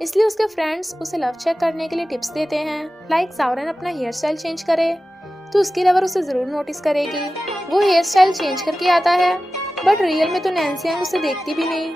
इसलिए उसके फ्रेंड्स उसे लव चेक करने के लिए टिप्स देते हैं। लाइक जावरन अपना हेयर स्टाइल चेंज करे तो उसकी लवर उसे ज़रूर नोटिस करेगी। वो हेयर स्टाइल चेंज करके आता है बट रियल में तो नैन्सी उसे देखती भी नहीं।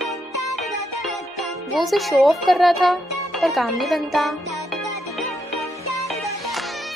वो उसे शो ऑफ़ कर रहा था, पर काम नहीं बनता।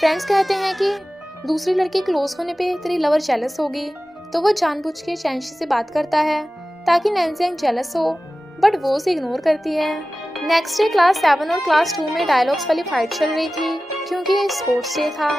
फ्रेंड्स कहते हैं कि दूसरी लड़की क्लोज होने पे तेरी लवर जेलस होगी तो वो जानबूझ के चैंशी से बात करता है, ताकि नैन्सी जेलस हो बट वो उसे इग्नोर करती है। नेक्स्ट डे क्लास सेवन और क्लास टू में डायलॉग्स वाली फाइट चल रही थी, क्योंकि स्पोर्ट्स डे था।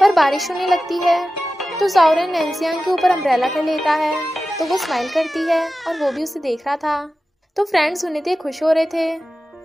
पर बारिश होने लगती है तो साउरन नैन्सियांग के ऊपर अम्ब्रेला कर लेता है तो वो स्माइल करती है और वो भी उसे देख रहा था। तो फ्रेंड्स उन्हें थे खुश हो रहे थे।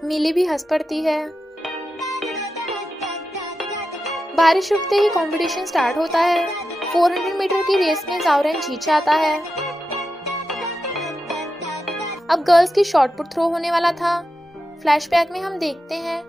मिली भी हंस पड़ती है। बारिश रुकते ही कंपटीशन स्टार्ट होता है। 400 मीटर की रेस में जावरन जीत जाता है। अब गर्ल्स की शॉर्ट पुट थ्रो होने वाला था। फ्लैशबैक में हम देखते हैं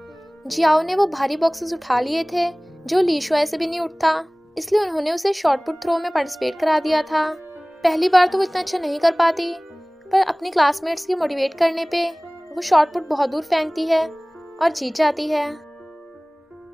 जियाओ ने वो भारी बॉक्सेस उठा लिए थे, जो लीशुआ से भी नहीं उठता। इसलिए उन्होंने उसे शॉर्ट पुट थ्रो में पार्टिसिपेट करा दिया था। पहली बार तो वो इतना अच्छा नहीं कर पाती, पर अपनी क्लासमेट्स की मोटिवेट करने पे वो शॉर्ट पुट बहुत दूर फेंकती है। और जीत जाती है।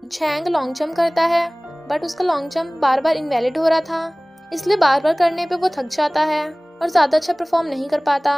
झैंग लॉन्ग जंप करता है बट उसका लॉन्ग जंप बार बार इनवैलिड हो रहा था। इसलिए बार बार करने पे वो थक जाता है और ज़्यादा अच्छा परफॉर्म नहीं कर पाता।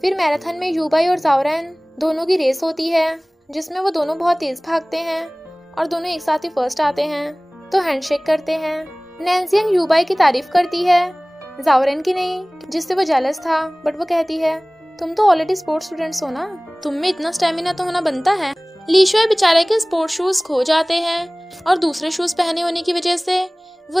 फिर मैराथन में यूबाई और जावरन दोनों की रेस होती है, जिसमें वो दोनों बहुत तेज भागते हैं और दोनों एक साथ ही फ़र्स्ट आते हैं तो हैंडशेक करते हैं। नैन्सियंग यूबाई की तारीफ़ करती है जावरन की नहीं, जिससे वो जेलस था बट वो कहती है, तुम तो ऑलरेडी स्पोर्ट्स स्टूडेंट्स हो ना? तुम में इतना स्टेमिना तो होना बनता है? लीशुआ बेचारे के स्पोर्ट्स शूज़ खो जाते हैं और दूसरे शूज़ पहने होने की वजह से वो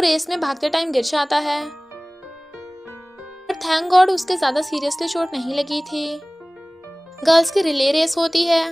रेस में भागते टाइम गिर जाता है। थैंक गॉड उसके ज़्यादा सीरियसली चोट नहीं लगी थी। गर्ल्स की रिले रेस होती है।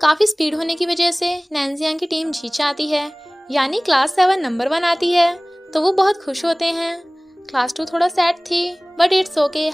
काफ़ी स्पीड होने की वजह से नैन्जियांग की टीम जीत जाती है। यानी क्लास सेवन नंबर वन आती है। तो वो बहुत खुश होते हैं। क्लास टू थोड़ा सैड थी बट इट्स ओके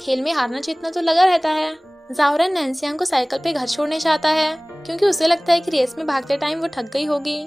खेल में हारना जीतना तो लगा रहता है। जावरन नैन्सियांग को साइकिल पे घर छोड़ने चाहता है, क्योंकि उसे लगता है कि रेस में भागते टाइम वो ठग गई होगी।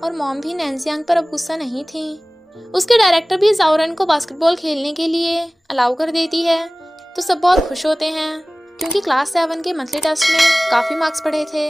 और मॉम भी नैन्सियांग पर अब गुस्सा नहीं थी। उसके डायरेक्टर भी जावरन को बास्केटबॉल खेलने के लिए अलाउ कर देती है तो सब बहुत खुश होते हैं, क्योंकि क्लास सेवन के मंथली टेस्ट में काफ़ी मार्क्स पड़े थे।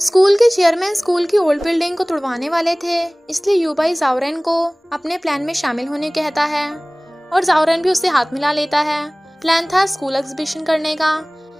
स्कूल के चेयरमैन स्कूल की ओल्ड बिल्डिंग को तोड़वाने वाले थे, इसलिए यूबाई जावरन को अपने प्लान में शामिल होने कहता है, और जावरन भी उससे हाथ मिला लेता है। प्लान था स्कूल एग्जीबिशन करने का।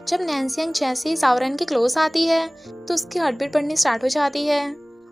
जब नैन्सियंग जैसे ही जावरन के क्लोज आती है तो उसकी हार्ट बीट बढ़नी स्टार्ट हो जाती है।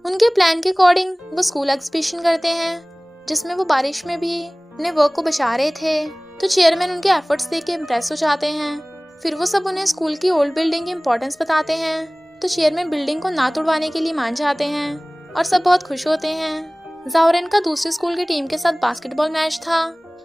उनके प्लान के अकॉर्डिंग वो स्कूल एग्जीबिशन करते हैं, जिसमें वो बारिश में भी अपने वर्क को बचा रहे थे। तो चेयरमैन उनके एफर्ट्स देख के इम्प्रेस हो जाते हैं। फिर वो सब उन्हें स्कूल की ओल्ड बिल्डिंग की इम्पोर्टेंस बताते हैं। तो चेयरमैन बिल्डिंग को ना तोड़वाने के लिए मान जाते हैं और सब बहुत खुश होते हैं। जावरन का दूसरे स्कूल की टीम के साथ बास्केटबॉल मैच था।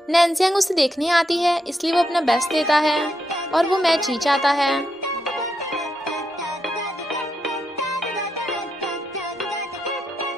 नैन्सियांग उसे देखने आती है, इसलिए वो अपना बेस्ट देता है, और वो मैच जीत जाता है।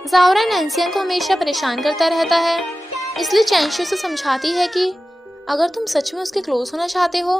जावरा नैन्सियांग को हमेशा परेशान करता रहता है, इसलिए चैंशु से समझाती है कि अगर तुम सच में उसके क्लोज होना चाहते हो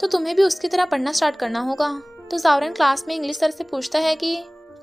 तो तुम्हें भी उसकी तरह पढ़ना स्टार्ट करना होगा। तो जावरन क्लास में इंग्लिश सर से पूछता है कि,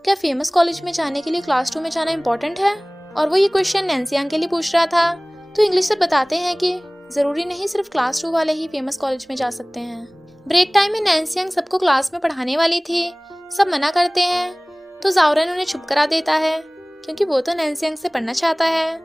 क्या फ़ेमस कॉलेज में जाने के लिए क्लास टू में जाना इम्पोर्टेंट है? और वो ये क्वेश्चन नैन्सियांग के लिए पूछ रहा था तो इंग्लिश सर बताते हैं कि ज़रूरी नहीं सिर्फ़ क्लास टू वाले ही फ़ेमस कॉलेज में जा सकते हैं। ब्रेक टाइम में नैन्सियांग सबको क्लास में पढ़ाने वाली थी। सब मना करते हैं। तो जावरन उन्हें छुप करा देता है, क्योंकि वो तो नैन्सियांग से पढ़ना चाहता है।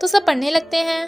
तो सब पढ़ने लगते हैं।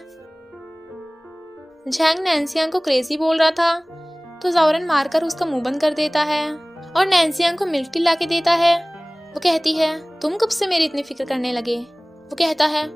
झैंग नैन्सियांग को क्रेजी बोल रहा था तो जावरन मारकर उसका मुँह बंद कर देता है और नैन्सियांग को मिल्क टी ला के देता है। वो कहती है, तुम कब से मेरी इतनी फ़िक्र करने लगे? वो कहता है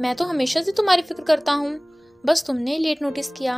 मैं तो हमेशा से तुम्हारी फ़िक्र करता हूँ। बस तुमने लेट नोटिस किया।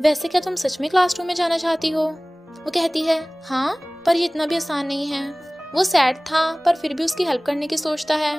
वैसे क्या तुम सच में क्लास टू में जाना चाहती हो? वो कहती है हाँ पर ये इतना भी आसान नहीं है। वो सैड था, पर फिर भी उसकी हेल्प करने की सोचता है।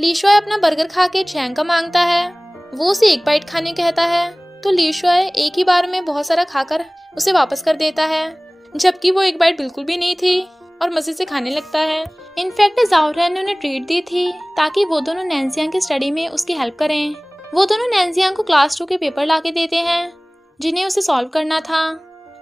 लीशॉय अपना बर्गर खा के चैंग का माँगता है। वो उसे एक बाइट खाने कहता है। तो लीशॉय एक ही बार में बहुत सारा खाकर उसे वापस कर देता है। जबकि वो एक बाइट बिल्कुल भी नहीं थी और मज़े से खाने लगता है। इनफैक्ट जावरन ने उन्हें ट्रीट दी थी ताकि वो दोनों नैन्सियांग की स्टडी में उसकी हेल्प करें। वो दोनों नैन्सियांग को क्लास टू के पेपर ला के देते हैं, जिन्हें उसे सॉल्व करना था।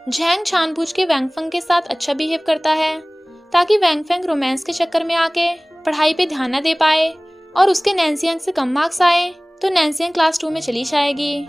झैंग छानबूझ के वैंगफंग के साथ अच्छा बिहेव करता है, ताकि वैंगफेंग रोमांस के चक्कर में आके पढ़ाई पे ध्यान न दे पाए और उसके नैन्सियांग से कम मार्क्स आए तो नैन्सियांग क्लास टू में चली जाएगी।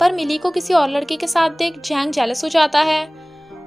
पर मिली को किसी और लड़के के साथ देख जैंग जेलस हो जाता है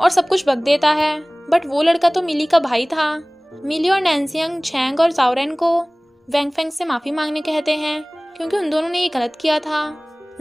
और सब कुछ बक देता है, बट वो लड़का तो मिली का भाई था। मिली और नैन्सियांग झैंग और जाओरेन को वैंग फेंग से माफ़ी मांगने कहते हैं, क्योंकि उन दोनों ने ये गलत किया था।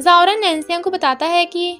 जाओरेन नैन्सियांग को बताता है कि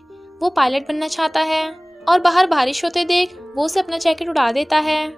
वो पायलट बनना चाहता है और बाहर बारिश होते देख वो उसे अपना जैकेट उड़ा देता है।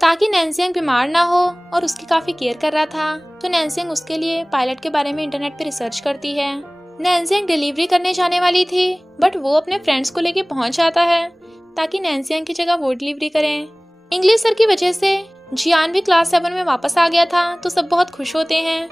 ताकि नैन्सियांग बीमार ना हो और उसकी काफ़ी केयर कर रहा था तो नैन्सियांग उसके लिए पायलट के बारे में इंटरनेट पर रिसर्च करती है। नैन्सियांग डिलीवरी करने जाने वाली थी बट वो अपने फ्रेंड्स को लेके पहुँच जाता है, ताकि नैन्सियांग की जगह वो डिलीवरी करें। इंग्लिश सर की वजह से जियान भी क्लास सेवन में वापस आ गया था तो सब बहुत खुश होते हैं।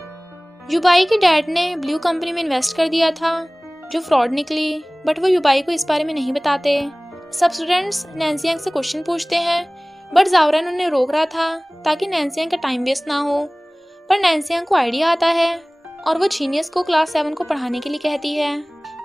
युबाई के डैड ने ब्लू कंपनी में इन्वेस्ट कर दिया था, जो फ्रॉड निकली, बट वो युबाई को इस बारे में नहीं बताते। सब स्टूडेंट्स नैन्सियांग से क्वेश्चन पूछते हैं बट जावरन उन्हें रोक रहा था, ताकि नैन्सियांग का टाइम वेस्ट ना हो। पर नैन्सियांग को आइडिया आता है, और वो जीनियस को क्लास सेवन को पढ़ाने के लिए कहती है।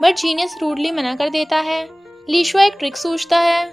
बट जीनियस रूडली मना कर देता है लीशवा एक ट्रिक सोचता है,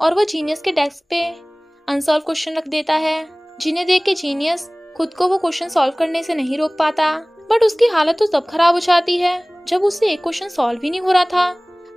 और वो जीनियस के डेस्क पे अनसॉल्व क्वेश्चन रख देता है। जिन्हें देख के जीनियस खुद को वो क्वेश्चन सॉल्व करने से नहीं रोक पाता। बट उसकी हालत तो तब खराब हो जाती है, जब उसे एक क्वेश्चन सॉल्व ही नहीं हो रहा था।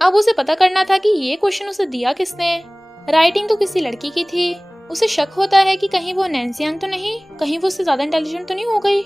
अब उसे पता करना था कि ये क्वेश्चन उसे दिया किसने? राइटिंग तो किसी लड़की की थी। उसे शक होता है कि कहीं वो नैन्सियांग तो नहीं, कहीं वो उससे ज़्यादा इंटेलिजेंट तो नहीं हो गई।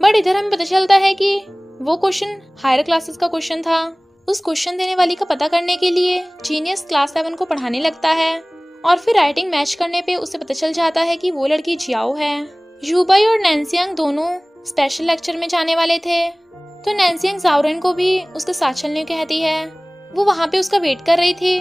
बट इधर हमें पता चलता है कि वो क्वेश्चन हायर क्लासेस का क्वेश्चन था। उस क्वेश्चन देने वाली का पता करने के लिए जीनियस क्लास सेवन को पढ़ाने लगता है। और फिर राइटिंग मैच करने पे उसे पता चल जाता है कि वो लड़की जियाओ है। यूबाई और नैन्सियांग दोनों स्पेशल लेक्चर में जाने वाले थे। तो नैन्सियांग जावरन को भी उसके साथ चलने कहती है। वो वहाँ पे उसका वेट कर रही थी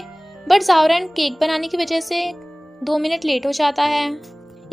बट जावरन केक बनाने की वजह से दो मिनट लेट हो जाता है।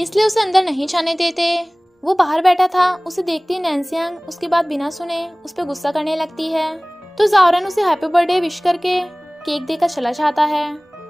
इसलिए उसे अंदर नहीं जाने देते। वो बाहर बैठा था, उसे देखते ही नैन्सियांग उसकी बात बिना सुने उस पर गुस्सा करने लगती है। तो जावरन उसे हैप्पी बर्थडे विश करके केक देकर चला जाता है।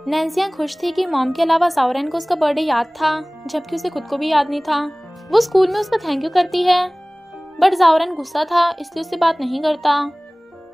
नैन्सियांग खुश थी कि मॉम के अलावा जावरन को उसका बर्थडे याद था, जबकि उसे खुद को भी याद नहीं था। वो स्कूल में उसका थैंक यू करती है। बट जावरन गुस्सा था, इसलिए उससे बात नहीं करता।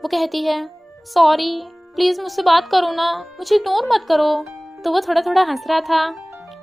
वो कहती है सॉरी प्लीज़ मुझसे बात करो ना, मुझे इग्नोर मत करो। तो वो थोड़ा थोड़ा हंस रहा था।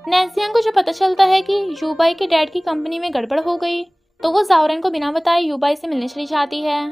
नैन्सियांग को जब पता चलता है कि यूबाई के डैड की कंपनी में गड़बड़ हो गई तो वो जावरन को बिना बताए यूबाई से मिलने चली जाती है।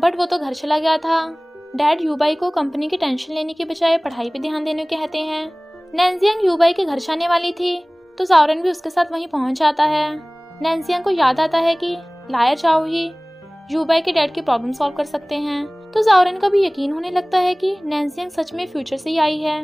बट वो तो घर चला गया था। डैड यूबाई को कंपनी की टेंशन लेने के बजाय पढ़ाई पे ध्यान देने को कहते हैं। नैन्सियांग यूबाई के घर जाने वाली थी तो जावरन भी उसके साथ वहीं पहुँच जाता है। नैन्सियांग को याद आता है कि लायर चाओ ही, यूबाई के डैड की प्रॉब्लम सॉल्व कर सकते हैं। तो जावरन का भी यकीन होने लगता है कि नैन्सियांग सच में फ्यूचर से ही आई है।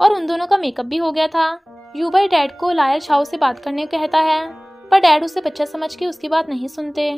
और उन दोनों का मेकअप भी हो गया था। यूबाई डैड को लायर छाओ से बात करने कहता है, पर डैड उसे बच्चा समझ के उसकी बात नहीं सुनते।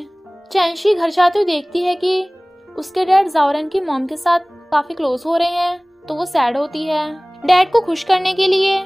चैंशी घर जाते हुए देखती है कि उसके डैड जावरन की मॉम के साथ काफ़ी क्लोज हो रहे हैं तो वो सैड होती है। डैड को खुश करने के लिए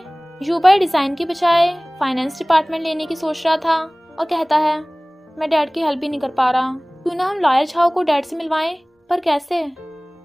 यूबाई डिज़ाइन के बजाय फाइनेंस डिपार्टमेंट लेने की सोच रहा था और कहता है, मैं डैड की हेल्प भी नहीं कर पा रहा। क्यों ना हम लॉयर छाओ को डैड से मिलवाएँ? पर कैसे?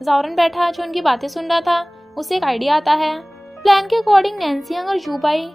जावरन बैठा जो उनकी बातें सुन रहा था, उसे एक आइडिया आता है। प्लान के अकॉर्डिंग नैन्सियांग और यूबाई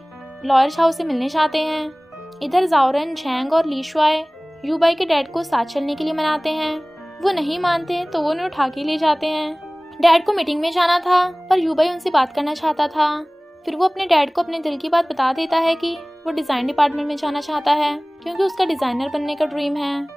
लॉयर शाह से मिलने चाहते हैं। इधर जावरन झैंग और लीशवाई यूबाई के डैड को साथ चलने के लिए मनाते हैं। वो नहीं मानते तो वो उन्हें उठा के ले जाते हैं। डैड को मीटिंग में जाना था, पर यूबाई उनसे बात करना चाहता था। फिर वो अपने डैड को अपने दिल की बात बता देता है कि वो डिज़ाइन डिपार्टमेंट में जाना चाहता है, क्योंकि उसका डिज़ाइनर बनने का ड्रीम है।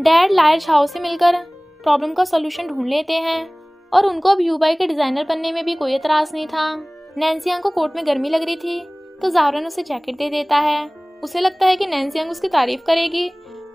डैड लायर छाओ से मिलकर प्रॉब्लम का सोल्यूशन ढूंढ लेते हैं, और उनको अब यूबाई के डिज़ाइनर बनने में भी कोई एतराज़ नहीं था। नैन्सियांग को कोट में गर्मी लग रही थी तो जावरन उसे जैकेट दे देता है। उसे लगता है कि नैन्सियांग उसकी तारीफ़ करेगी,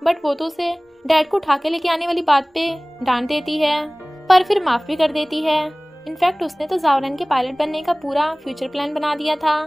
बट वो तो उसे डैड को उठा के लेके आने वाली बात पे डांट देती है, पर फिर माफ़ भी कर देती है। इनफैक्ट उसने तो जावरन के पायलट बनने का पूरा फ्यूचर प्लान बना दिया था।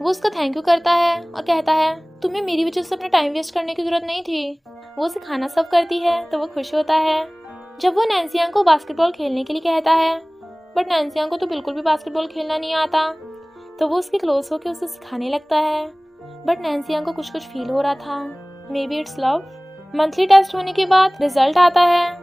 वो उसका थैंक यू करता है और कहता है, तुम्हें मेरी वजह से अपना टाइम वेस्ट करने की ज़रूरत नहीं थी। वो उसे खाना सर्व करती है तो वो खुश होता है। जब वो नैन्सिया को बास्केटबॉल खेलने के लिए कहता है बट नैन्सिया को तो बिल्कुल भी बास्केटबॉल खेलना नहीं आता तो वो उसके क्लोज होकर उसे सिखाने लगता है। बट नैन्सियांग को कुछ कुछ फील हो रहा था। Maybe it's love monthly test होने के बाद रिज़ल्ट आता है।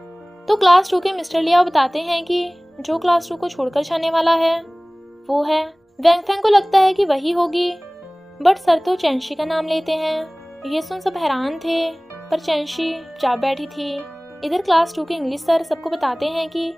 तो क्लास टू के मिस्टर लिया बताते हैं कि जो क्लास टू को छोड़कर जाने वाला है, वो है। वेंगफेंग को लगता है कि वही होगी। बट सर तो चैंशी का नाम लेते हैं। ये सुन सब हैरान थे, पर चैंशी जा बैठी थी। इधर क्लास टू के इंग्लिश सर सबको बताते हैं कि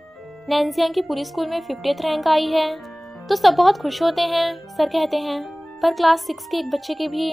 नैन्सियांग की पूरी स्कूल में फिफ्टियथ रैंक आई है। तो सब बहुत खुश होते हैं, सर कहते हैं। पर क्लास सिक्स के एक बच्चे की भी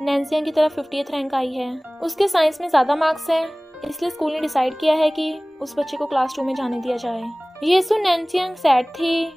नैन्सिया की तरफ़ फिफ्टी रैंक आई है। उसके साइंस में ज़्यादा मार्क्स हैं, इसलिए स्कूल ने डिसाइड किया है कि उस बच्चे को क्लास टू में जाने दिया जाए। ये सुन नैन्सियांग सैड थी,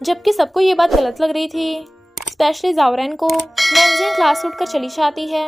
जबकि सबको ये बात गलत लग रही थी स्पेशली जावरन को। नैन्सियांग क्लास उठकर चली जाती है।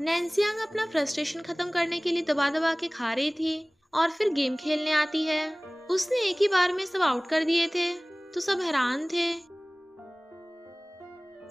नैन्सियांग अपना फ्रस्ट्रेशन खत्म करने के लिए दबा दबा के खा रही थी और फिर गेम खेलने आती है। उसने एक ही बार में सब आउट कर दिए थे तो सब हैरान थे।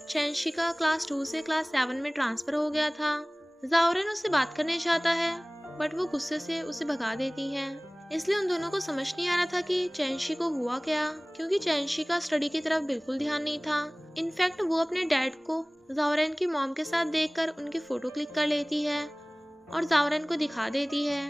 चैनशिका क्लास टू से क्लास सेवन में ट्रांसफ़र हो गया था। जावरन उससे बात करने चाहता है, बट वो गुस्से से उसे भगा देती है। इसलिए उन दोनों को समझ नहीं आ रहा था कि चैनशी को हुआ क्या, क्योंकि चैनशी का स्टडी की तरफ़ बिल्कुल ध्यान नहीं था। इनफैक्ट वो अपने डैड को जावरन की मॉम के साथ देखकर उनकी फ़ोटो क्लिक कर लेती है और जावरन को दिखा देती है।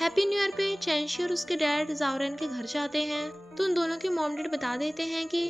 हैप्पी न्यू ईयर पे चैनशी और उसके डैड जावरन के घर जाते हैं तो उन दोनों के मॉम डैड बता देते हैं कि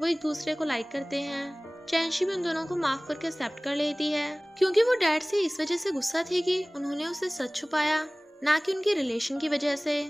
वो एक दूसरे को लाइक करते हैं। चैनशी भी उन दोनों को माफ़ करके एक्सेप्ट कर लेती है। क्योंकि वो डैड से इस वजह से गुस्सा थी कि उन्होंने उसे सच छुपाया, ना कि उनकी रिलेशन की वजह से।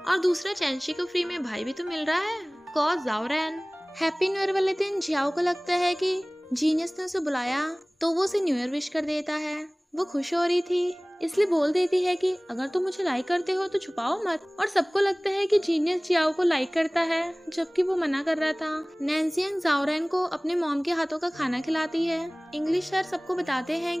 और दूसरा चैंशी को फ्री में भाई भी तो मिल रहा है कॉज जाओरैन हैप्पी न्यू ईयर वाले दिन जियाओ को लगता है कि जीनियस ने उसे बुलाया तो वो उसे न्यू ईयर विश कर देता है। वो खुश हो रही थी, इसलिए बोल देती है कि अगर तुम मुझे लाइक करते हो तो छुपाओ मत। और सबको लगता है कि जीनियस जियाओ को लाइक करता है, जबकि वो मना कर रहा था। नैन्सियन जाओरैन को अपने मॉम के हाथों का खाना खिलाती है। इंग्लिश सर सबको बताते हैं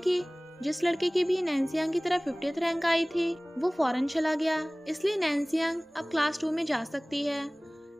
कि जिस लड़के की भी नैन्सियांग की तरह फिफ्टी रैंक आई थी, वो फॉरन चला गया। इसलिए नैन्सियांग अब क्लास टू में जा सकती है।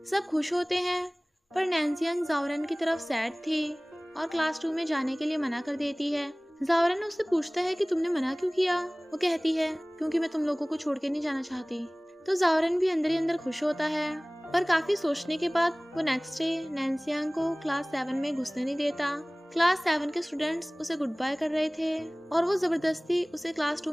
सब खुश होते हैं, पर नैन्सियांग जावरन की तरफ़ सैड थी और क्लास टू में जाने के लिए मना कर देती है। जावरन उससे पूछता है कि तुमने मना क्यों किया? वो कहती है, क्योंकि मैं तुम लोगों को छोड़ के नहीं जाना चाहती। तो जावरन भी अंदर ही अंदर खुश होता है, पर काफ़ी सोचने के बाद वो नेक्स्ट डे नैन्सियांग को क्लास सेवन में घुसने नहीं देता। क्लास सेवन के स्टूडेंट्स उसे गुड बाय कर रहे थे और वो ज़बरदस्ती उसे क्लास टू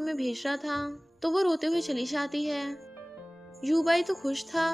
में भेज रहा था। तो वो रोते हुए चली जाती है। यूबाई तो खुश था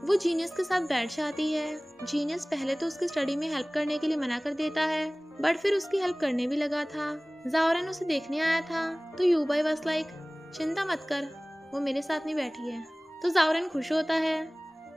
वो जीनियस के साथ बैठ जाती है। जीनियस पहले तो उसकी स्टडी में हेल्प करने के लिए मना कर देता है बट फिर उसकी हेल्प करने भी लगा था। जावरन उसे देखने आया था तो यूबाई बस लाइक चिंता मत कर, वो मेरे साथ नहीं बैठी है। तो जावरन खुश होता है।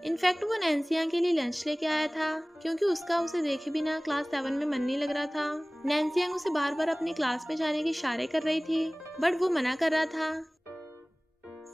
इनफैक्ट वो नैन्सिया के लिए लंच लेके आया था, क्योंकि उसका उसे देखे बिना क्लास सेवन में मन नहीं लग रहा था। नैन्सियांग उसे बार बार अपनी क्लास में जाने के इशारे कर रही थी बट वो मना कर रहा था।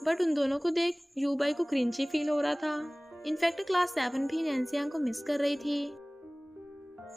बट उन दोनों को देख यूबाई को क्रिंची फील हो रहा था। इनफैक्ट क्लास सेवन भी नैन्सियांग को मिस कर रही थी।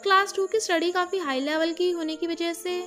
क्लास टू की स्टडी काफ़ी हाई लेवल की होने की वजह से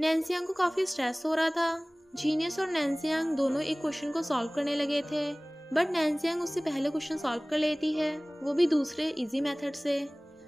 नैन्सियांग को काफ़ी स्ट्रेस हो रहा था। जीनियस और नैन्सियांग दोनों एक क्वेश्चन को सॉल्व करने लगे थे बट नैन्सियांग उससे पहले क्वेश्चन सॉल्व कर लेती है, वो भी दूसरे इजी मेथड से।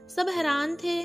सब हैरान थे,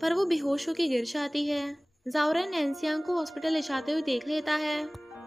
पर वो बेहोश होकर गिर जाती है। जावरन नैन्सियांग को हॉस्पिटल ले जाते हुए देख लेता है।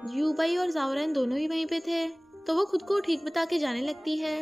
यूबाई और जावरन दोनों ही वहीं पे थे तो वो खुद को ठीक बता के जाने लगती है।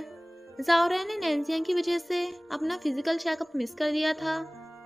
जावरन ने नैन्सियांग की वजह से अपना फ़िज़िकल चेकअप मिस कर दिया था।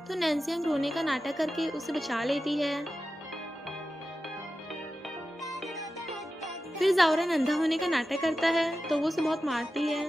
तो नैन्सियांग रोने का नाटक करके उसे बचा लेती है। फिर जावरन अंधा होने का नाटक करता है तो वो उसे बहुत मारती है।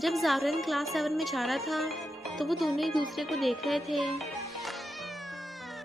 जब जावरन क्लास सेवन में जा रहा था तो वो दोनों एक दूसरे को देख रहे थे।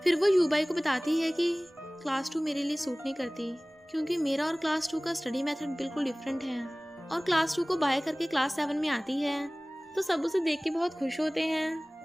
फिर वो यूबाई को बताती है कि क्लास टू मेरे लिए सूट नहीं करती, क्योंकि मेरा और क्लास टू का स्टडी मेथड बिल्कुल डिफरेंट है। और क्लास टू को बाय करके क्लास सेवन में आती है। तो सब उसे देख के बहुत खुश होते हैं।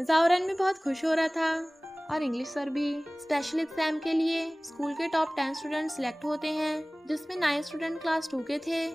जावरन भी बहुत खुश हो रहा था। और इंग्लिश सर भी। स्पेशल एग्ज़ाम के लिए स्कूल के टॉप टेन स्टूडेंट सिलेक्ट होते हैं, जिसमें नाइन स्टूडेंट क्लास टू के थे।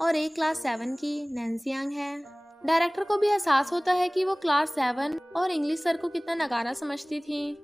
और एक क्लास सेवन की नैन्सियांग है। डायरेक्टर को भी एहसास होता है कि वो क्लास सेवन और इंग्लिश सर को कितना नकारा समझती थी,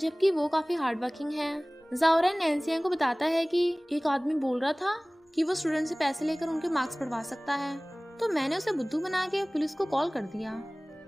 जबकि वो काफ़ी हार्ड वर्किंग है जावरन नैन्सियांग को बताता है कि एक आदमी बोल रहा था कि वो स्टूडेंट से पैसे लेकर उनके मार्क्स पढ़वा सकता है। तो मैंने उसे बुद्धू बना के पुलिस को कॉल कर दिया।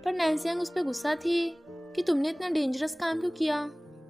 पर नैन्सियांग उस पर गुस्सा थी कि तुमने इतना डेंजरस काम क्यों किया?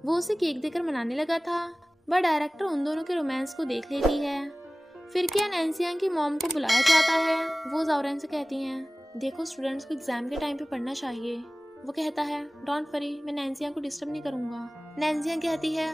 वो उसे केक देकर मनाने लगा था। बट डायरेक्टर उन दोनों के रोमांस को देख लेती है। फिर क्या नैन्सियांग की मॉम को बुलाया जाता है? वो जावरन से कहती हैं, देखो स्टूडेंट्स को एग्ज़ाम के टाइम पे पढ़ना चाहिए। वो कहता है डोंट वरी मैं नैन्सियांग को डिस्टर्ब नहीं करूँगा। नैन्सियांग कहती है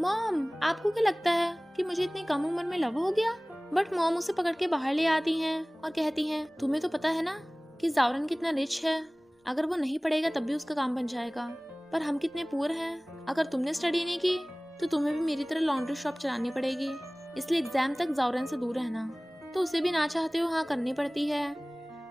मॉम आपको क्या लगता है कि मुझे इतनी कम उम्र में लव हो गया? बट मॉम उसे पकड़ के बाहर ले आती हैं और कहती हैं, तुम्हें तो पता है ना कि जावरन कितना रिच है। अगर वो नहीं पढ़ेगा तब भी उसका काम बन जाएगा। पर हम कितने पुअर हैं। अगर तुमने स्टडी नहीं की तो तुम्हें भी मेरी तरह लॉन्ड्री शॉप चलानी पड़ेगी। इसलिए एग्ज़ाम तक जावरन से दूर रहना। तो उसे भी ना चाहते हो हाँ करनी पड़ती है।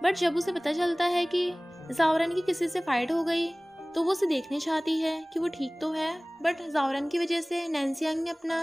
बट जब उसे पता चलता है कि जावरन की किसी से फाइट हो गई तो वो उसे देखने चाहती है कि वो ठीक तो है। बट जावरन की वजह से नैन्सी ने अपना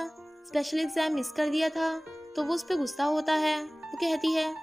स्पेशल एग्ज़ाम मिस कर दिया था। तो वो उस पर गुस्सा होता है, वो कहती है,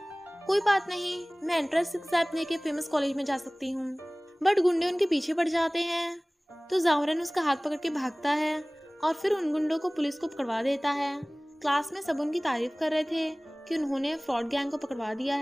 कोई बात नहीं, मैं एंट्रेंस एग्ज़ाम दे के फ़ेमस कॉलेज में जा सकती हूँ। बट गुंडे उनके पीछे पड़ जाते हैं। तो जावरन उसका हाथ पकड़ के भागता है और फिर उन गुंडों को पुलिस को पकड़वा देता है। क्लास में सब उनकी तारीफ़ कर रहे थे कि उन्होंने फ्रॉड गैंग को पकड़वा दिया।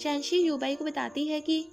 चैंशी यूबाई को बताती है कि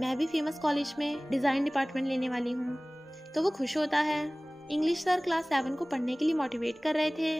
मैं भी फ़ेमस कॉलेज में डिज़ाइन डिपार्टमेंट लेने वाली हूँ। तो वो खुश होता है। इंग्लिश सर क्लास सेवन को पढ़ने के लिए मोटिवेट कर रहे थे।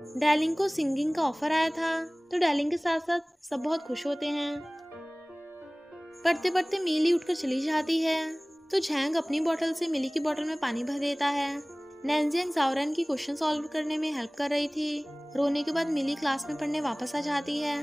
डैलिंग को सिंगिंग का ऑफ़र आया था तो डैलिंग के साथ साथ सब बहुत खुश होते हैं। पढ़ते पढ़ते मीली उठकर चली जाती है तो झैंग अपनी बोतल से मिली की बोतल में पानी भर देता है। नैन्जियंग जावरन की क्वेश्चन सॉल्व करने में हेल्प कर रही थी। रोने के बाद मिली क्लास में पढ़ने वापस आ जाती है।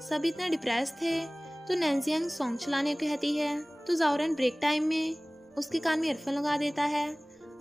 सब इतना डिप्रेस थे तो नैन्जियंग सॉन्ग चलाने कहती है तो जावरन ब्रेक टाइम में उसके कान में ईयरफोन लगा देता है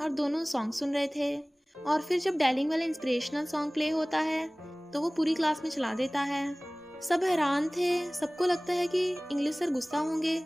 और दोनों सॉन्ग सुन रहे थे। और फिर जब डैलिंग वाला इंस्पिरेशनल सॉन्ग प्ले होता है तो वो पूरी क्लास में चला देता है। सब हैरान थे, सबको लगता है कि इंग्लिश सर गुस्सा होंगे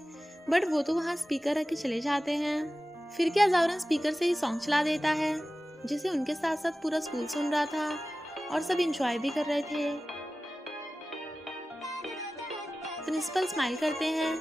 बट वो तो वहाँ स्पीकर रख के चले जाते हैं। फिर क्या जावरन स्पीकर से ही सॉन्ग चला देता है, जिसे उनके साथ साथ पूरा स्कूल सुन रहा था और सब इंजॉय भी कर रहे थे। प्रिंसिपल स्माइल करते हैं।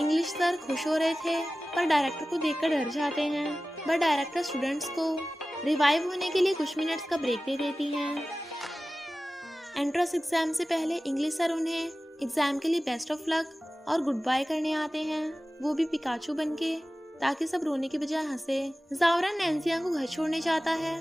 इंग्लिश सर खुश हो रहे थे, पर डायरेक्टर को देखकर डर जाते हैं। बट डायरेक्टर स्टूडेंट्स को रिवाइव होने के लिए कुछ मिनट्स का ब्रेक दे देती हैं। एंट्रेंस एग्ज़ाम से पहले इंग्लिश सर उन्हें एग्ज़ाम के लिए बेस्ट ऑफ़ लक और गुड बाय करने आते हैं। वो भी पिकाचू बन के ताकि सब रोने के बजाय हंसे। जावरा नैन्सिया को घर छोड़ने जाता है।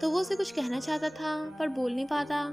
तो वो उसे कुछ कहना चाहता था, पर बोल नहीं पाता।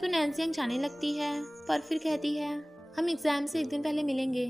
तो नैन्सियांग जाने लगती है, पर फिर कहती है, हम एग्ज़ाम से एक दिन पहले मिलेंगे।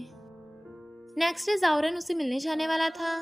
नेक्स्ट डे जावरन उसे मिलने जाने वाला था,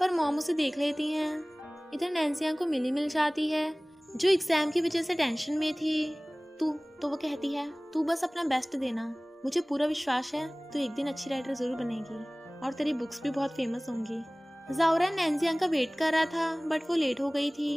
पर मॉम उसे देख लेती हैं। इधर नैन्सियांग को मिली मिल जाती है, जो एग्ज़ाम की वजह से टेंशन में थी। तू तो वो कहती है, तू बस अपना बेस्ट देना। मुझे पूरा विश्वास है, तू एक दिन अच्छी राइटर ज़रूर बनेगी, और तेरी बुक्स भी बहुत फ़ेमस होंगी। जावरा नैन्जियांग का वेट कर रहा था बट वो लेट हो गई थी।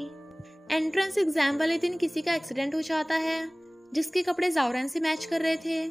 एंट्रेंस एग्ज़ाम वाले दिन किसी का एक्सीडेंट हो जाता है, जिसके कपड़े जावरन से मैच कर रहे थे।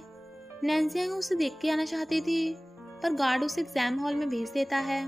नैन्जियांग उसे देख के आना चाहती थी, पर गार्ड उसे एग्ज़ाम हॉल में भेज देता है।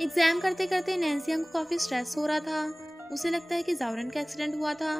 एग्ज़ाम करते करते नैन्सियांग को काफ़ी स्ट्रेस हो रहा था। उसे लगता है कि जावरन का एक्सीडेंट हुआ था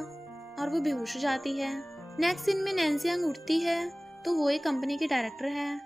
और वो बेहोश हो जाती है। नेक्स्ट दिन में नैन्सियांग उठती है तो वो एक कंपनी के डायरेक्टर है।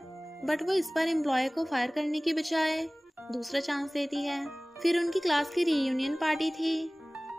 बट वो इस बार एम्प्लॉय को फायर करने की बजाय दूसरा चांस देती है। फिर उनकी क्लास की रीयूनियन पार्टी थी।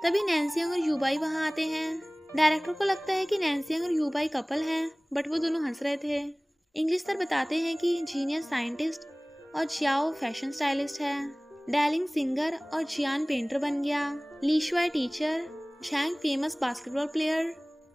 तभी नैन्सियांग और यूबाई वहाँ आते हैं। डायरेक्टर को लगता है कि नैन्सियांग और यूबाई कपल हैं बट वो दोनों हंस रहे थे। इंग्लिश सर बताते हैं कि जीनियस साइंटिस्ट और जियाओ फ़ैशन स्टाइलिस्ट है। डैलिंग सिंगर और जियान पेंटर बन गया। लीशवा teacher, Zhang famous basketball player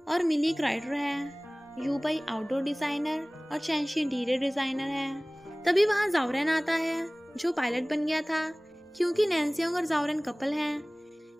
और मिली एक राइटर है। यूबाई आउटडोर डिज़ाइनर और चैंशी इंटीरियर डिज़ाइनर है। तभी वहाँ जावरन आता है, जो पायलट बन गया था, क्योंकि नैन्सियोंग और जावरन कपल हैं।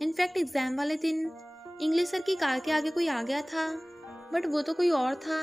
इनफैक्ट एग्ज़ाम वाले दिन इंग्लिश सर की कार के आगे कोई आ गया था, बट वो तो कोई और था,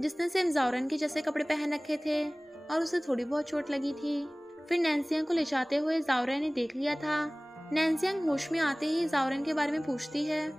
जिसने सेम जावरन के जैसे कपड़े पहन रखे थे और उसे थोड़ी बहुत चोट लगी थी। फिर नैन्सियांग को ले जाते हुए जावरन ने देख लिया था। नैन्सियांग होश में आते ही जावरन के बारे में पूछती है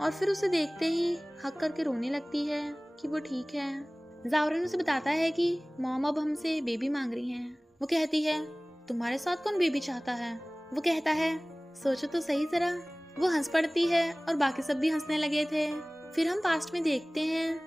और फिर उसे देखते ही हक करके रोने लगती है कि वो ठीक है। जावरन उसे बताता है कि मॉम अब हमसे बेबी मांग रही हैं। वो कहती है, तुम्हारे साथ कौन बेबी चाहता है? वो कहता है, सोचो तो सही जरा। वो हंस पड़ती है और बाकी सब भी हंसने लगे थे। फिर हम पास्ट में देखते हैं।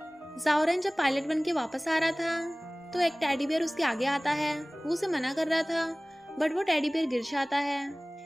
जावरन जब पायलट बन के वापस आ रहा था तो एक टेडी बियर उसके आगे आता है। वो उसे मना कर रहा था बट वो टेडी बियर गिर जाता है।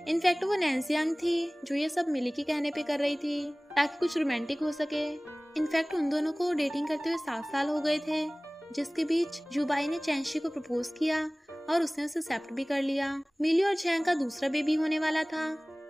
इनफैक्ट वो नैन्सियांग थी, जो ये सब मिली के कहने पे कर रही थी, ताकि कुछ रोमांटिक हो सके। इनफैक्ट उन दोनों को डेटिंग करते हुए सात साल हो गए थे, जिसके बीच जुबाई ने चैंशी को प्रपोज किया और उसने उसे एक्सेप्ट भी कर लिया। मिली और चैंग का दूसरा बेबी होने वाला था,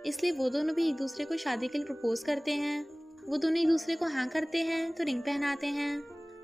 इसलिए वो दोनों भी एक दूसरे को शादी के लिए प्रपोज करते हैं। वो दोनों एक दूसरे को हाँ करते हैं तो रिंग पहनाते हैं,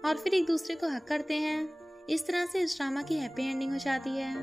और फिर एक दूसरे को हक करते हैं। इस तरह से इस ड्रामा की हैप्पी एंडिंग हो जाती है।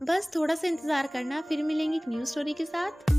बस थोड़ा सा इंतज़ार करना, फिर मिलेंगे एक न्यू स्टोरी के साथ।